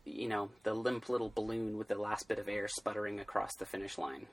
you know, the limp little balloon with the last bit of air sputtering across the finish line.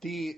The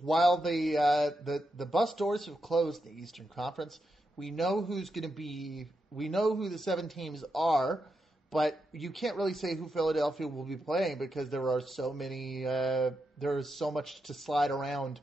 while the uh, the the bus doors have closed in the Eastern Conference, we know who's going to be. We know who the seven teams are, but you can't really say who Philadelphia will be playing because there are so many. Uh, there is so much to slide around.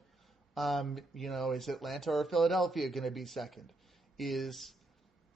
Um, you know, is Atlanta or Philadelphia going to be second? Is,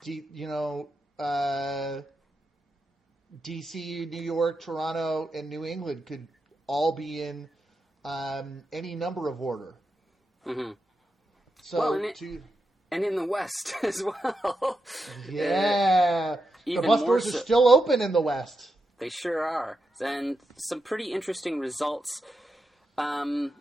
you know, uh, DC, New York, Toronto, and New England could all be in um, any number of order. Mm-hmm. So Well, and it- to And in the West as well. yeah, the bus doors so- are still open in the West. They sure are. And some pretty interesting results. Um,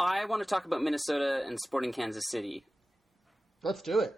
I want to talk about Minnesota and Sporting Kansas City. Let's do it.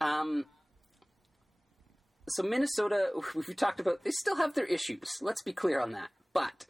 Um, so Minnesota, we've talked about, they still have their issues. Let's be clear on that. But,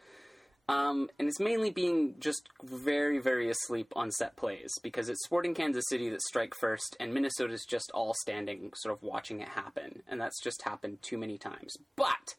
um, and it's mainly being just very, very asleep on set plays because it's Sporting Kansas City that strike first, and Minnesota's just all standing, sort of watching it happen, and that's just happened too many times. But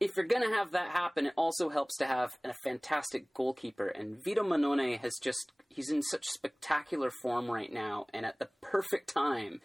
if you're going to have that happen, it also helps to have a fantastic goalkeeper. And Vito Mannone has just, he's in such spectacular form right now and at the perfect time.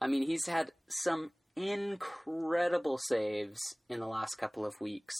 I mean, he's had some incredible saves in the last couple of weeks.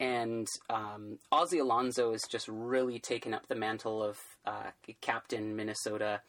And um, Ozzie Alonso has just really taken up the mantle of uh, captain Minnesota.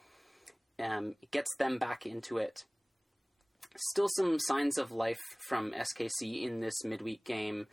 Um, gets them back into it still some signs of life from SKC in this midweek game,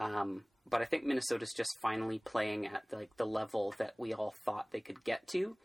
um, but I think Minnesota's just finally playing at like the level that we all thought they could get to,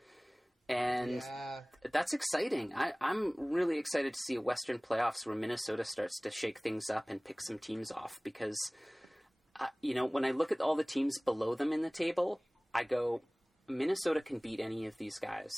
and Yeah, that's exciting. I, I'm really excited to see a Western playoffs where Minnesota starts to shake things up and pick some teams off because, uh, you know, when I look at all the teams below them in the table, I go, Minnesota can beat any of these guys.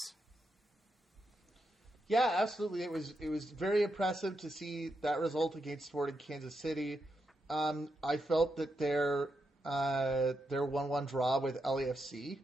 yeah, absolutely. It was it was very impressive to see that result against Sporting Kansas City. Um, I felt that their uh, their one one draw with LAFC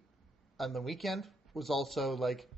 on the weekend was also like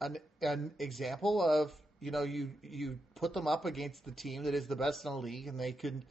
an an example of you know you you put them up against the team that is the best in the league and they could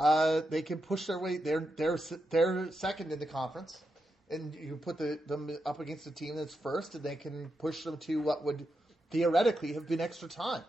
uh, they can push their way they're they're they're second in the conference. And you put the, them up against a team that's first and they can push them to what would theoretically have been extra time.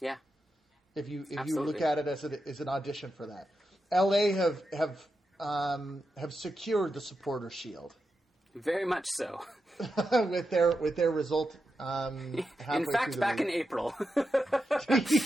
Yeah, if you if you look at it as, a, as an audition for that. LA have have um, have secured the supporter shield. Very much so. with their with their result. Um, In fact, back league. in April.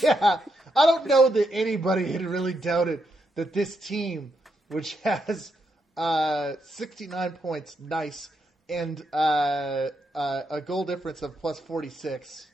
yeah, I don't know that anybody had really doubted that this team, which has uh, 69 points, nice, and uh, uh, a goal difference of plus 46.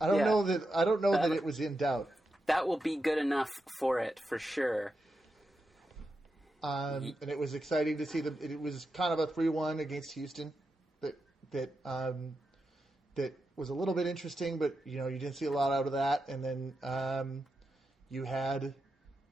I don't Yeah. know that I don't know that That- it was in doubt. that will be good enough for it for sure. Um, and it was exciting to see them. It was kind of a three-one against Houston, that um, that was a little bit interesting, but you know you didn't see a lot out of that. And then um, you had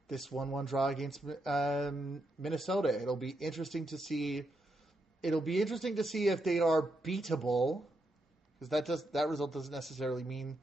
this one-one draw against um, Minnesota. It'll be interesting to see. It'll be interesting to see if they are beatable, because that does that result doesn't necessarily mean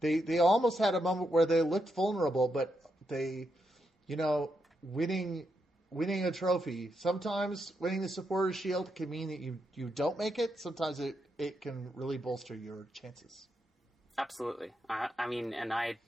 they they almost had a moment where they looked vulnerable, but they, you know, winning winning a trophy. Sometimes winning the supporters shield can mean that you you don't make it. Sometimes it it can really bolster your chances. Absolutely. I, I mean, and I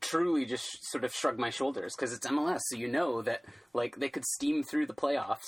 truly just sort of shrug my shoulders because it's MLS, so you know that like they could steam through the playoffs,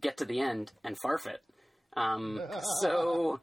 get to the end, and farfet. Um, so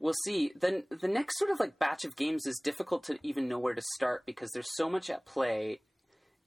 we'll see. Then the next sort of like batch of games is difficult to even know where to start because there's so much at play.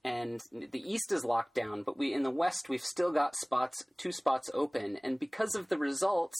And the East is locked down, but we in the West we've still got spots, two spots open, and because of the results,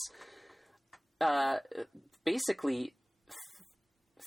uh, basically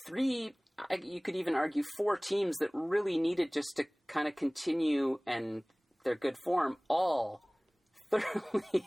three I- you could even argue four teams that really needed just to kind of continue and their good form all thoroughly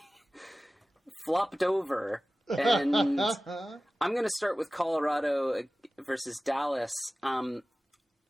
flopped over And I'm going to start with Colorado versus Dallas. Um,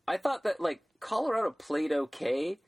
I thought that like Colorado played okay,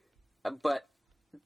but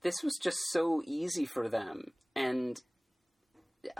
this was just so easy for them. And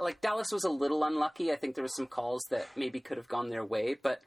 like Dallas was a little unlucky. I think there was some calls that maybe could have gone their way, but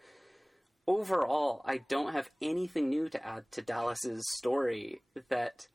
overall, I don't have anything new to add to Dallas's story. That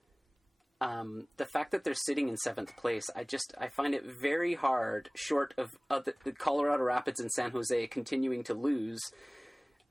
um, the fact that they're sitting in seventh place, I just I find it very hard, short of uh, the, the, Colorado Rapids and San Jose continuing to lose.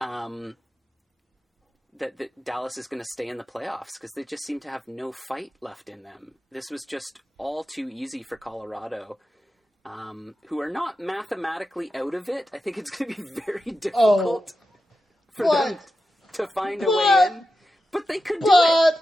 Um, that, that Dallas is going to stay in the playoffs because they just seem to have no fight left in them. This was just all too easy for Colorado um, who are not mathematically out of it. I think it's going to be very difficult oh, for them to find a way in. But they could do it.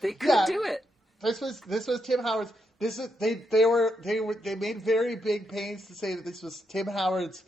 They could yeah, do it. This was this was Tim Howard's. This is they they were they were they made very big pains to say that this was Tim Howard's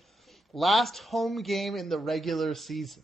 last home game in the regular season.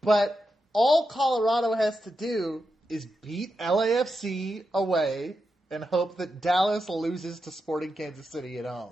But all Colorado has to do is beat LAFC away and hope that Dallas loses to Sporting Kansas City at home.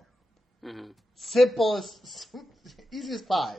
Mm-hmm. Simple as easy as pie.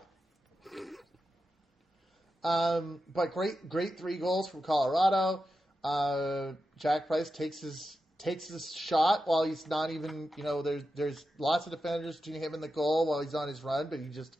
Um, but great, great three goals from Colorado. Uh, Jack Price takes his takes his shot while he's not even you know there's there's lots of defenders between him and the goal while he's on his run, but he just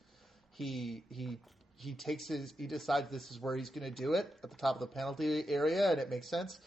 he he he takes his he decides this is where he's going to do it at the top of the penalty area, and it makes sense.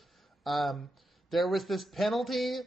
Um, there was this penalty.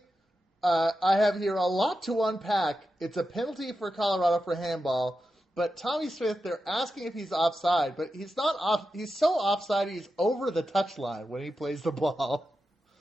Uh, I have here a lot to unpack. It's a penalty for Colorado for handball, but Tommy Smith, they're asking if he's offside, but he's not off. He's so offside, he's over the touchline when he plays the ball.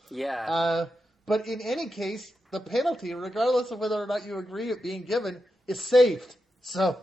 Yeah. Uh, but in any case, the penalty, regardless of whether or not you agree it being given, is saved. So,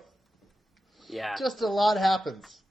yeah, just a lot happens.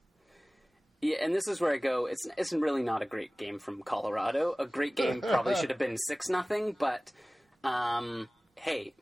Yeah, and this is where I go. It's it's really not a great game from Colorado. A great game probably should have been six nothing, but um, hey,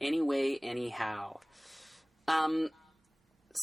anyway, anyhow, um,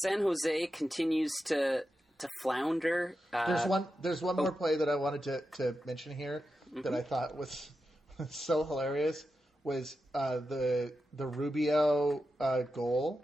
San Jose continues to to flounder. Uh, there's one. There's one oh. more play that I wanted to, to mention here mm-hmm. that I thought was so hilarious. Was uh, the the Rubio uh, goal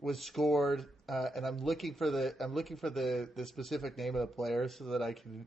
was scored uh, and I'm looking for the I'm looking for the, the specific name of the player so that I can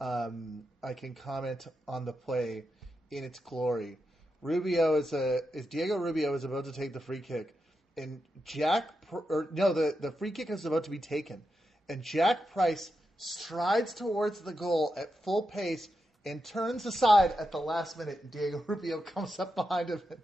um, I can comment on the play in its glory. Rubio is a is Diego Rubio is about to take the free kick, and Jack or no the the free kick is about to be taken, and Jack Price strides towards the goal at full pace and turns aside at the last minute. And Diego Rubio comes up behind him and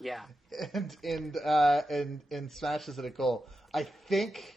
yeah. And and uh, and and smashes it a goal. I think.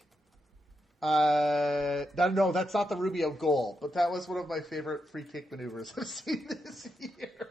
Uh, no, that's not the Rubio goal, but that was one of my favorite free kick maneuvers I've seen this year.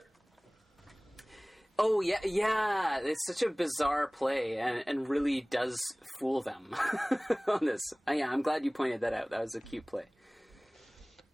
Oh yeah, yeah. It's such a bizarre play, and, and really does fool them on this. Uh, yeah, I'm glad you pointed that out. That was a cute play.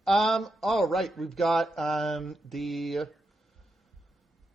Um. All right, we've got um the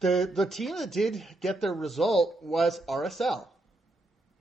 the the team that did get their result was RSL,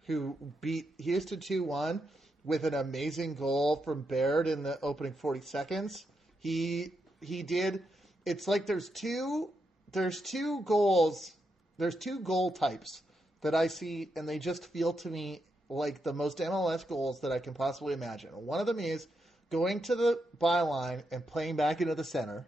who beat Houston two one with an amazing goal from Baird in the opening forty seconds. He he did. It's like there's two there's two goals. There's two goal types that I see, and they just feel to me like the most MLS goals that I can possibly imagine. One of them is going to the byline and playing back into the center,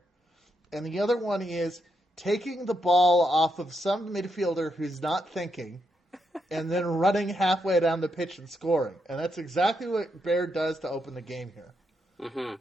and the other one is taking the ball off of some midfielder who's not thinking and then running halfway down the pitch and scoring. And that's exactly what Baird does to open the game here. Mm-hmm.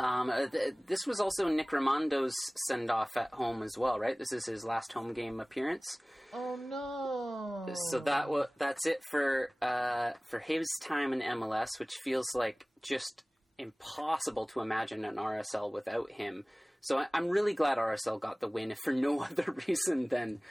Um, uh, th- this was also Nick Rimando's send off at home as well, right? This is his last home game appearance. Oh no! So that w- that's it for uh, for his time in MLS, which feels like just impossible to imagine an RSL without him. So I, am really glad RSL got the win, for no other reason than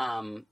um,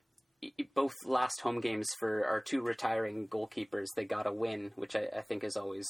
both last home games for our two retiring goalkeepers. They got a win, which I, I think is always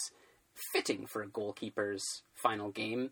fitting for a goalkeeper's final game.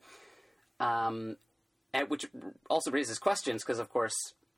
Um, which also raises questions because, of course,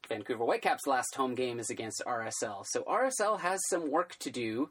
Vancouver Whitecaps' last home game is against RSL. So RSL has some work to do.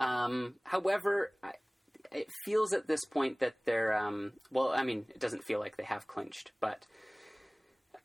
Um, however, it feels at this point that they're um, well. I mean, it doesn't feel like they have clinched, but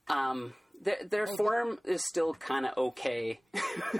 um, Their, their form is still kind of okay.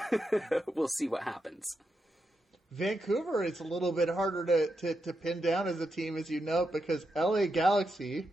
we'll see what happens. Vancouver is a little bit harder to, to, to pin down as a team, as you know, because LA Galaxy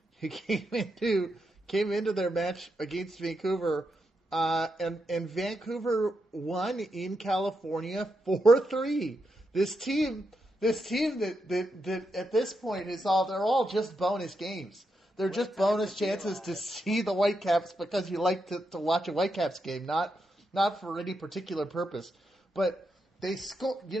he came into came into their match against Vancouver, uh, and and Vancouver won in California four three. This team, this team that, that that at this point is all they're all just bonus games. They're just bonus chances to see the Whitecaps because you like to, to watch a Whitecaps game, not not for any particular purpose. But they score. You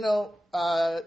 know, uh,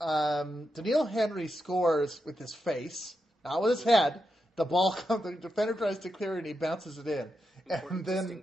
um, Doneil Henry scores with his face, not with his head. The ball comes. The defender tries to clear it, and he bounces it in. And then,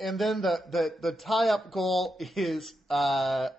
and then the, the, the tie up goal is uh,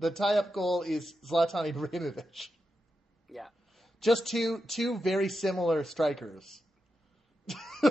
the tie up goal is Zlatan Ibrahimovic. Yeah. Just two two very similar strikers.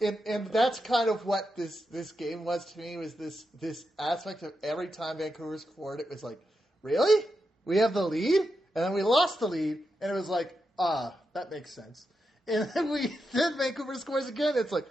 and and that's kind of what this this game was to me was this this aspect of every time Vancouver scored, it was like, really, we have the lead, and then we lost the lead, and it was like, ah, that makes sense. And then we then Vancouver scores again. It's like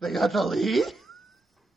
they got the lead.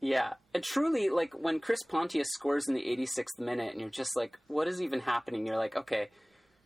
Yeah, and truly, like when Chris Pontius scores in the 86th minute, and you're just like, "What is even happening?" You're like, "Okay,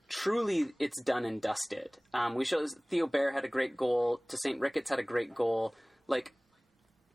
truly, it's done and dusted." Um, we show Theo Bair had a great goal. Tosaint Ricketts had a great goal. Like,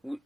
we,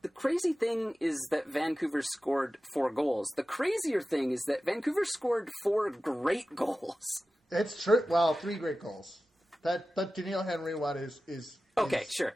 the crazy thing is that Vancouver scored four goals. The crazier thing is that Vancouver scored four great goals. It's true. Well, three great goals. That that Doneil Henry one is is okay. is, Sure.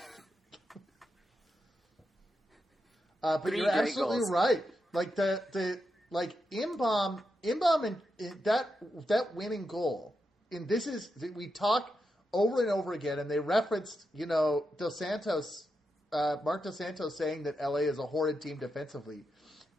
Uh, but you're absolutely goals. right. Like the the like Inbeom, Inbeom, and and that that winning goal. And this is we talk over and over again, and they referenced you know Dos Santos, uh, Marc Dos Santos saying that LA is a horrid team defensively,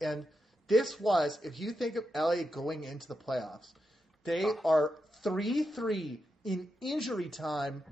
and this was if you think of LA going into the playoffs, they are three three in injury time.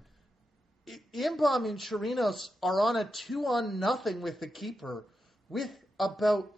I- Inbeom and Chirinos are on a two on nothing with the keeper with about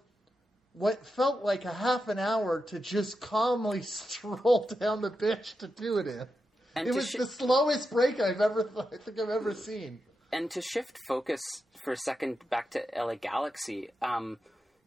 what felt like a half an hour to just calmly stroll down the bench to do it in. And it was sh- the slowest break I've ever, I think I've ever seen. and to shift focus for a second back to LA Galaxy, um,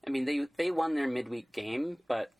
I mean they they won their midweek game, but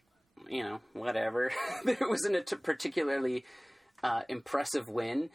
you know whatever. it wasn't a t- particularly uh, impressive win.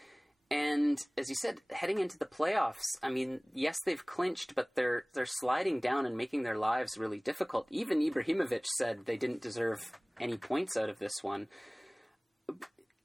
And as you said, heading into the playoffs, I mean, yes, they've clinched, but they're they're sliding down and making their lives really difficult. Even Ibrahimovic said they didn't deserve any points out of this one.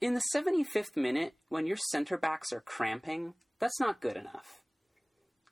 In the 75th minute, when your center backs are cramping, that's not good enough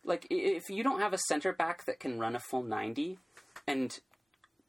like if you don't have a center back that can run a full 90 and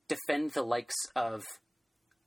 defend the likes of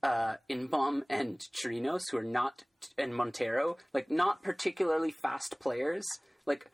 uh, Inbeom and Chirinos, who are not, and Montero, like not particularly fast players, like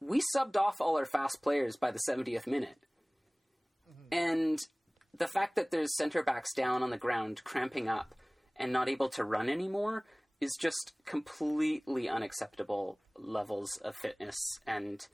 we subbed off all our fast players by the 70th minute. And the fact that there's center backs down on the ground cramping up and not able to run anymore is just completely unacceptable levels of fitness and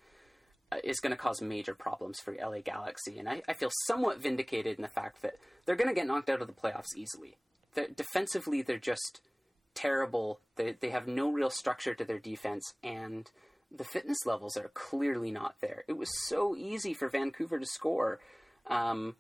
uh, is going to cause major problems for LA Galaxy. And I, I feel somewhat vindicated in the fact that they're going to get knocked out of the playoffs easily. They're, defensively, they're just terrible. They, they have no real structure to their defense, and the fitness levels are clearly not there. It was so easy for Vancouver to score. Um,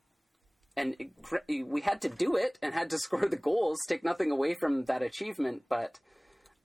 and it, we had to do it and had to score the goals, take nothing away from that achievement, but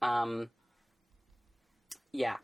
um, yeah.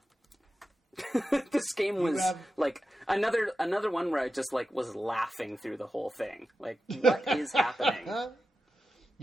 this game was have- like another another one where I just like was laughing through the whole thing. Like, what is happening?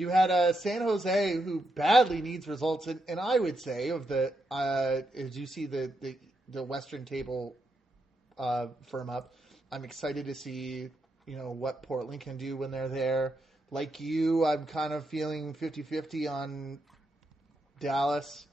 You had uh, San Jose, who badly needs results, and, and I would say of the uh, as you see the the, the Western table uh, firm up, I'm excited to see you know what Portland can do when they're there. Like you, I'm kind of feeling 50-50 on Dallas.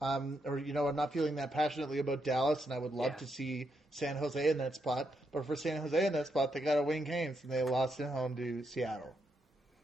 Um, or you know, I'm not feeling that passionately about Dallas, and I would love Yeah. to see San Jose in that spot. But for San Jose in that spot, they got to win games, and they lost at home to Seattle.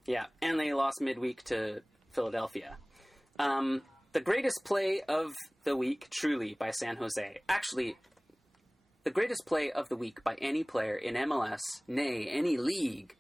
Yeah, and they lost midweek to Philadelphia. Um, the greatest play of the week, truly, by San Jose. Actually, the greatest play of the week by any player in MLS, nay, any league,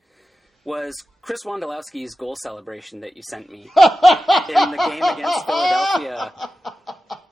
was Chris Wondolowski's goal celebration that you sent me in the game against Philadelphia.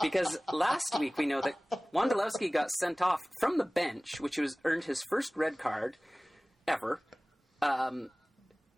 because last week we know that Wondolowski got sent off from the bench, which was earned his first red card ever. Um,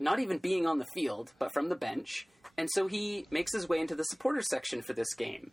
not even being on the field, but from the bench. And so he makes his way into the supporter section for this game.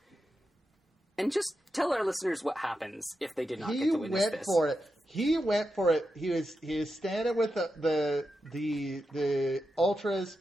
And just tell our listeners what happens if they did not he get to witness went this. for it. He went for it. He was he was standing with the the the, the ultras.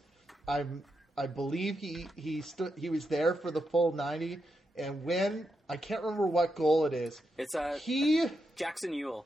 I'm I believe he he stood he was there for the full ninety. And when I can't remember what goal it is, It's a he Jackson Yueill.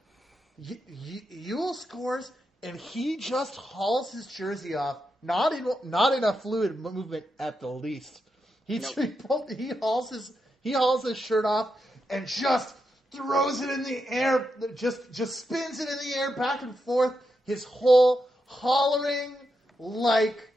Y- Y- Yueill scores, and he just hauls his jersey off. Not in not in a fluid movement at the least. He Nope. he, pull- he hauls his he hauls his shirt off and just throws it in the air. Just just spins it in the air back and forth. His whole hollering like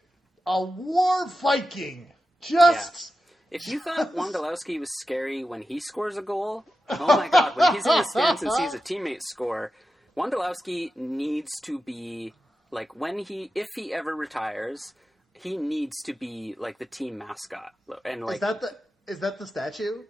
a war Viking. Just. If you thought Wondolowski was scary when he scores a goal, oh my god, when he's in the stands and sees a teammate score, Wondolowski needs to be like when he if he ever retires, he needs to be like the team mascot. And like Is that the is that the statue?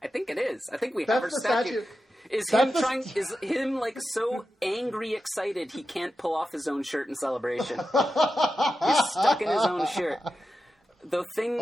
I think it is. I think we That's have our the statue. statue. Is That's him the trying? Is him like so angry, excited he can't pull off his own shirt in celebration? He's stuck in his own shirt. The thing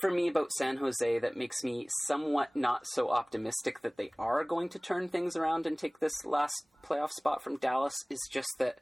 for me about San Jose that makes me somewhat not so optimistic that they are going to turn things around and take this last playoff spot from Dallas is just that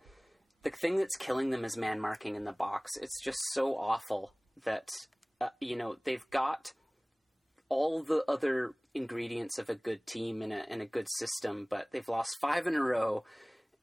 the thing that's killing them is man marking in the box. It's just so awful that uh, you know they've got all the other ingredients of a good team and a, and a good system, but they've lost five in a row,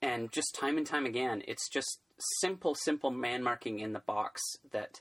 and just time and time again, it's just simple, simple man marking in the box that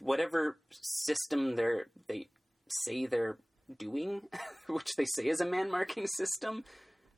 whatever system they're they say they're doing, which they say is a man marking system,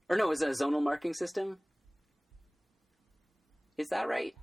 or no, is it a zonal marking system? Is that right?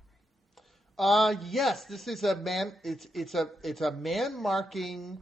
Uh yes, this is a man. It's it's a it's a man marking.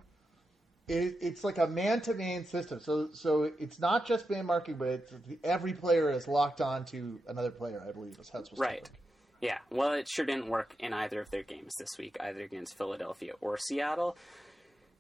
It, it's like a man to man system. So so it's not just man marking, but it's, every player is locked on to another player. I believe is how it's supposed Right. to work. Yeah. Well, it sure didn't work in either of their games this week, either against Philadelphia or Seattle.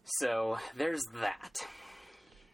So there's that.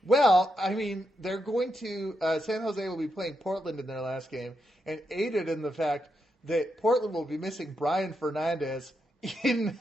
Well, I mean, they're going to uh, San Jose will be playing Portland in their last game, and aided in the fact that Portland will be missing Brian Fernandez in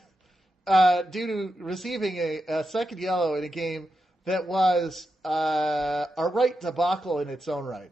uh, due to receiving a, a second yellow in a game that was uh, a right debacle in its own right.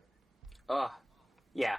Oh, yeah.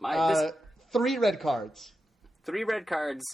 My Uh, this, three red cards. three red cards.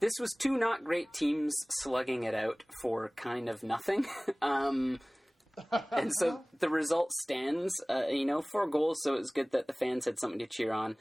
This was two not great teams slugging it out for kind of nothing. um, and so the result stands. Uh, you know, four goals, so it's good that the fans had something to cheer on.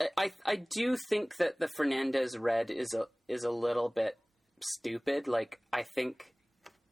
I- I I do think that the Fernandez red is a is a little bit stupid. Like I think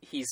he's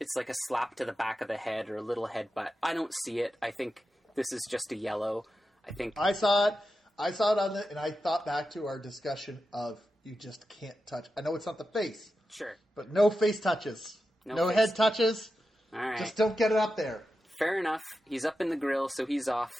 it's like a slap to the back of the head or a little headbutt. I don't see it. I think this is just a yellow. I think I saw it. I saw it on the, and I thought back to our discussion of you just can't touch. I know it's not the face, sure. but no face touches, No no, face. head touches. All right. Just don't get it up there. Fair enough. He's up in the grill, so he's off.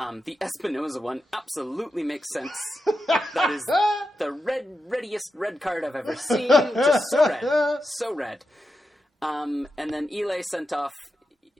Um, the Espinoza one absolutely makes sense. that is the red, readiest red card I've ever seen. Just so red, so red. Um, and then Ilie sent off.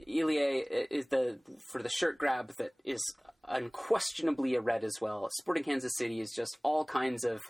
Ilie is the for the shirt grab that is unquestionably a red as well. Sporting Kansas City is just all kinds of.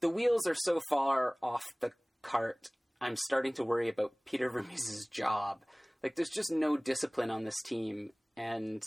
The wheels are so far off the cart. I'm starting to worry about Peter Vermes' job. Like, there's just no discipline on this team, and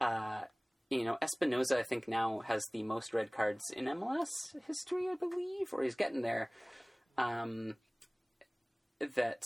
uh, you know, Espinoza, I think now has the most red cards in MLS history, I believe, or he's getting there. Um, that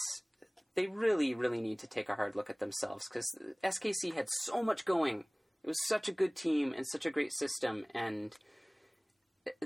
they really, really need to take a hard look at themselves because SKC had so much going. It was such a good team and such a great system, and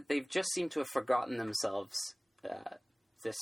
they've just seemed to have forgotten themselves uh, this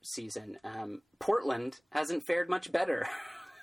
season. Um, Portland hasn't fared much better.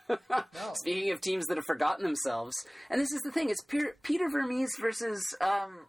Speaking of teams that have forgotten themselves, and this is the thing: it's Peter, Peter Vermes versus um,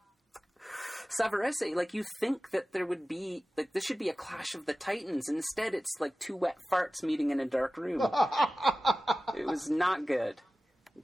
Savarese. Like you think that there would be like this should be a clash of the titans. Instead, it's like two wet farts meeting in a dark room. it was not good.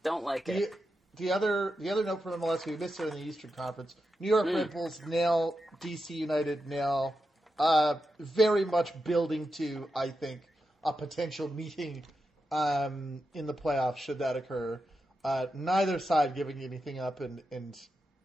Don't like it. The other the other note from MLS, we missed it in the Eastern Conference. New York Hmm. Red Bulls nil, DC United nil. uh, very much building to, I think, a potential meeting um, in the playoffs should that occur. Uh, neither side giving anything up, and and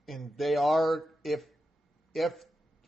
and they are if if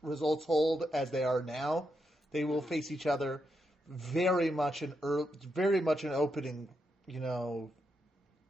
results hold as they are now, they will face each other very much an early, very much an opening, you know,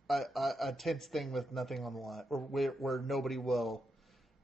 a, a, a tense thing with nothing on the line, or where, where nobody will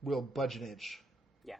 will budge an inch. Yeah.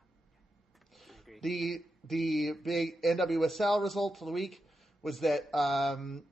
The the big NWSL result of the week was that um,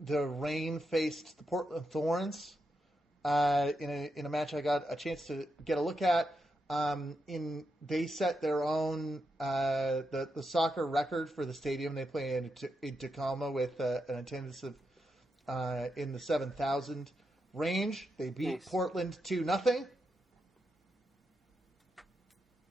the Reign faced the Portland Thorns uh, in a in a match I got a chance to get a look at. Um, in they set their own uh, the the soccer record for the stadium they play in, in Tacoma with uh, an attendance of uh, in the seven thousand range. They beat Nice. Portland two nothing.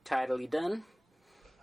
Tidily done.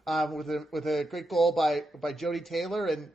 um, with a with a great goal by by Jodie Taylor, and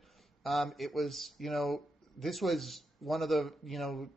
um, it was you know this was one of the you know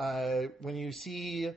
uh, when you see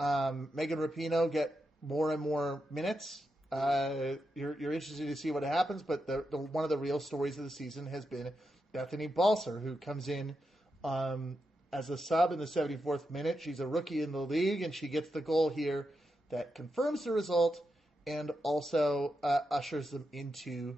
um, Megan Rapinoe get more and more minutes, uh, you're you're interested to see what happens. But the, the one of the real stories of the season has been Bethany Balcer, who comes in. Um, as a sub in the 74th minute, she's a rookie in the league, and she gets the goal here that confirms the result and also uh, ushers them into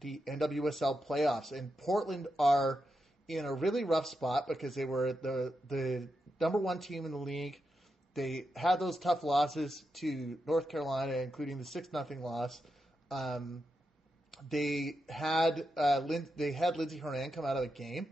the NWSL playoffs. And Portland are in a really rough spot because they were the the number one team in the league. They had those tough losses to North Carolina, including the six nothing loss. Um, they had uh, Lin- they had Lindsey Horan come out of the game.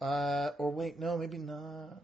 Uh, or wait, no, maybe not.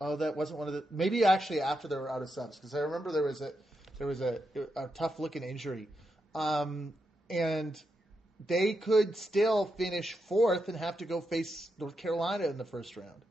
Oh, that wasn't one of the. Maybe actually after they were out of subs because I remember there was a there was a, a tough looking injury, um, and they could still finish fourth and have to go face North Carolina in the first round.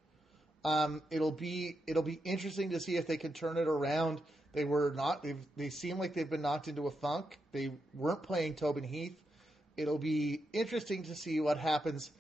Um, it'll be it'll be interesting to see if they can turn it around. They were not. They they seem like they've been knocked into a funk. They weren't playing Tobin Heath. It'll be interesting to see what happens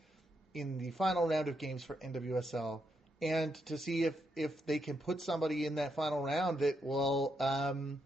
in the final round of games for NWSL, and to see if if they can put somebody in that final round that will, um,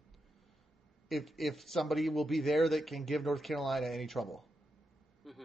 if if somebody will be there that can give North Carolina any trouble. hmm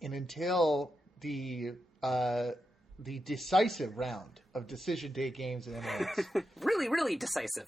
And until the uh, the decisive round of decision day games in MLS, Really, really decisive.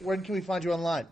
when can we find you online?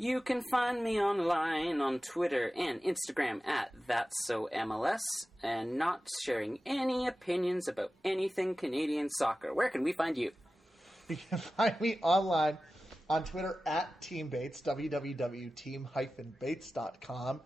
You can find me online on Twitter and Instagram at That's So MLS, and not sharing any opinions about anything Canadian soccer. Where can we find you? You can find me online on Twitter at Team Bates, www.team-bates.com.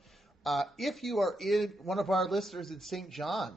Uh, if you are in one of our listeners in St. John,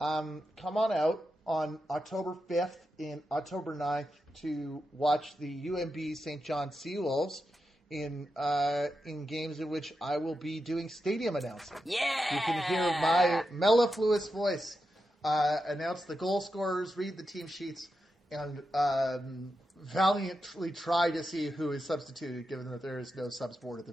um, come on out on October 5th and October 9th to watch the UNB St. John Seawolves in uh, in games in which I will be doing stadium announcing. Yeah! You can hear my mellifluous voice uh, announce the goal scorers, read the team sheets, and um, valiantly try to see who is substituted, given that there is no subs board at the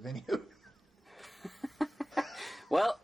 venue. Well,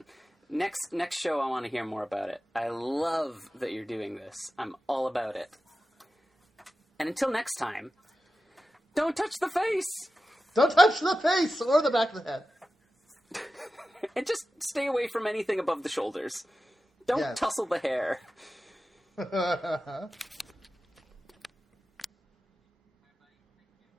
next next show I want to hear more about it. I love that you're doing this. I'm all about it. And until next time, don't touch the face Don't touch the face or the back of the head. and just stay away from anything above the shoulders. Don't Yes. tussle the hair.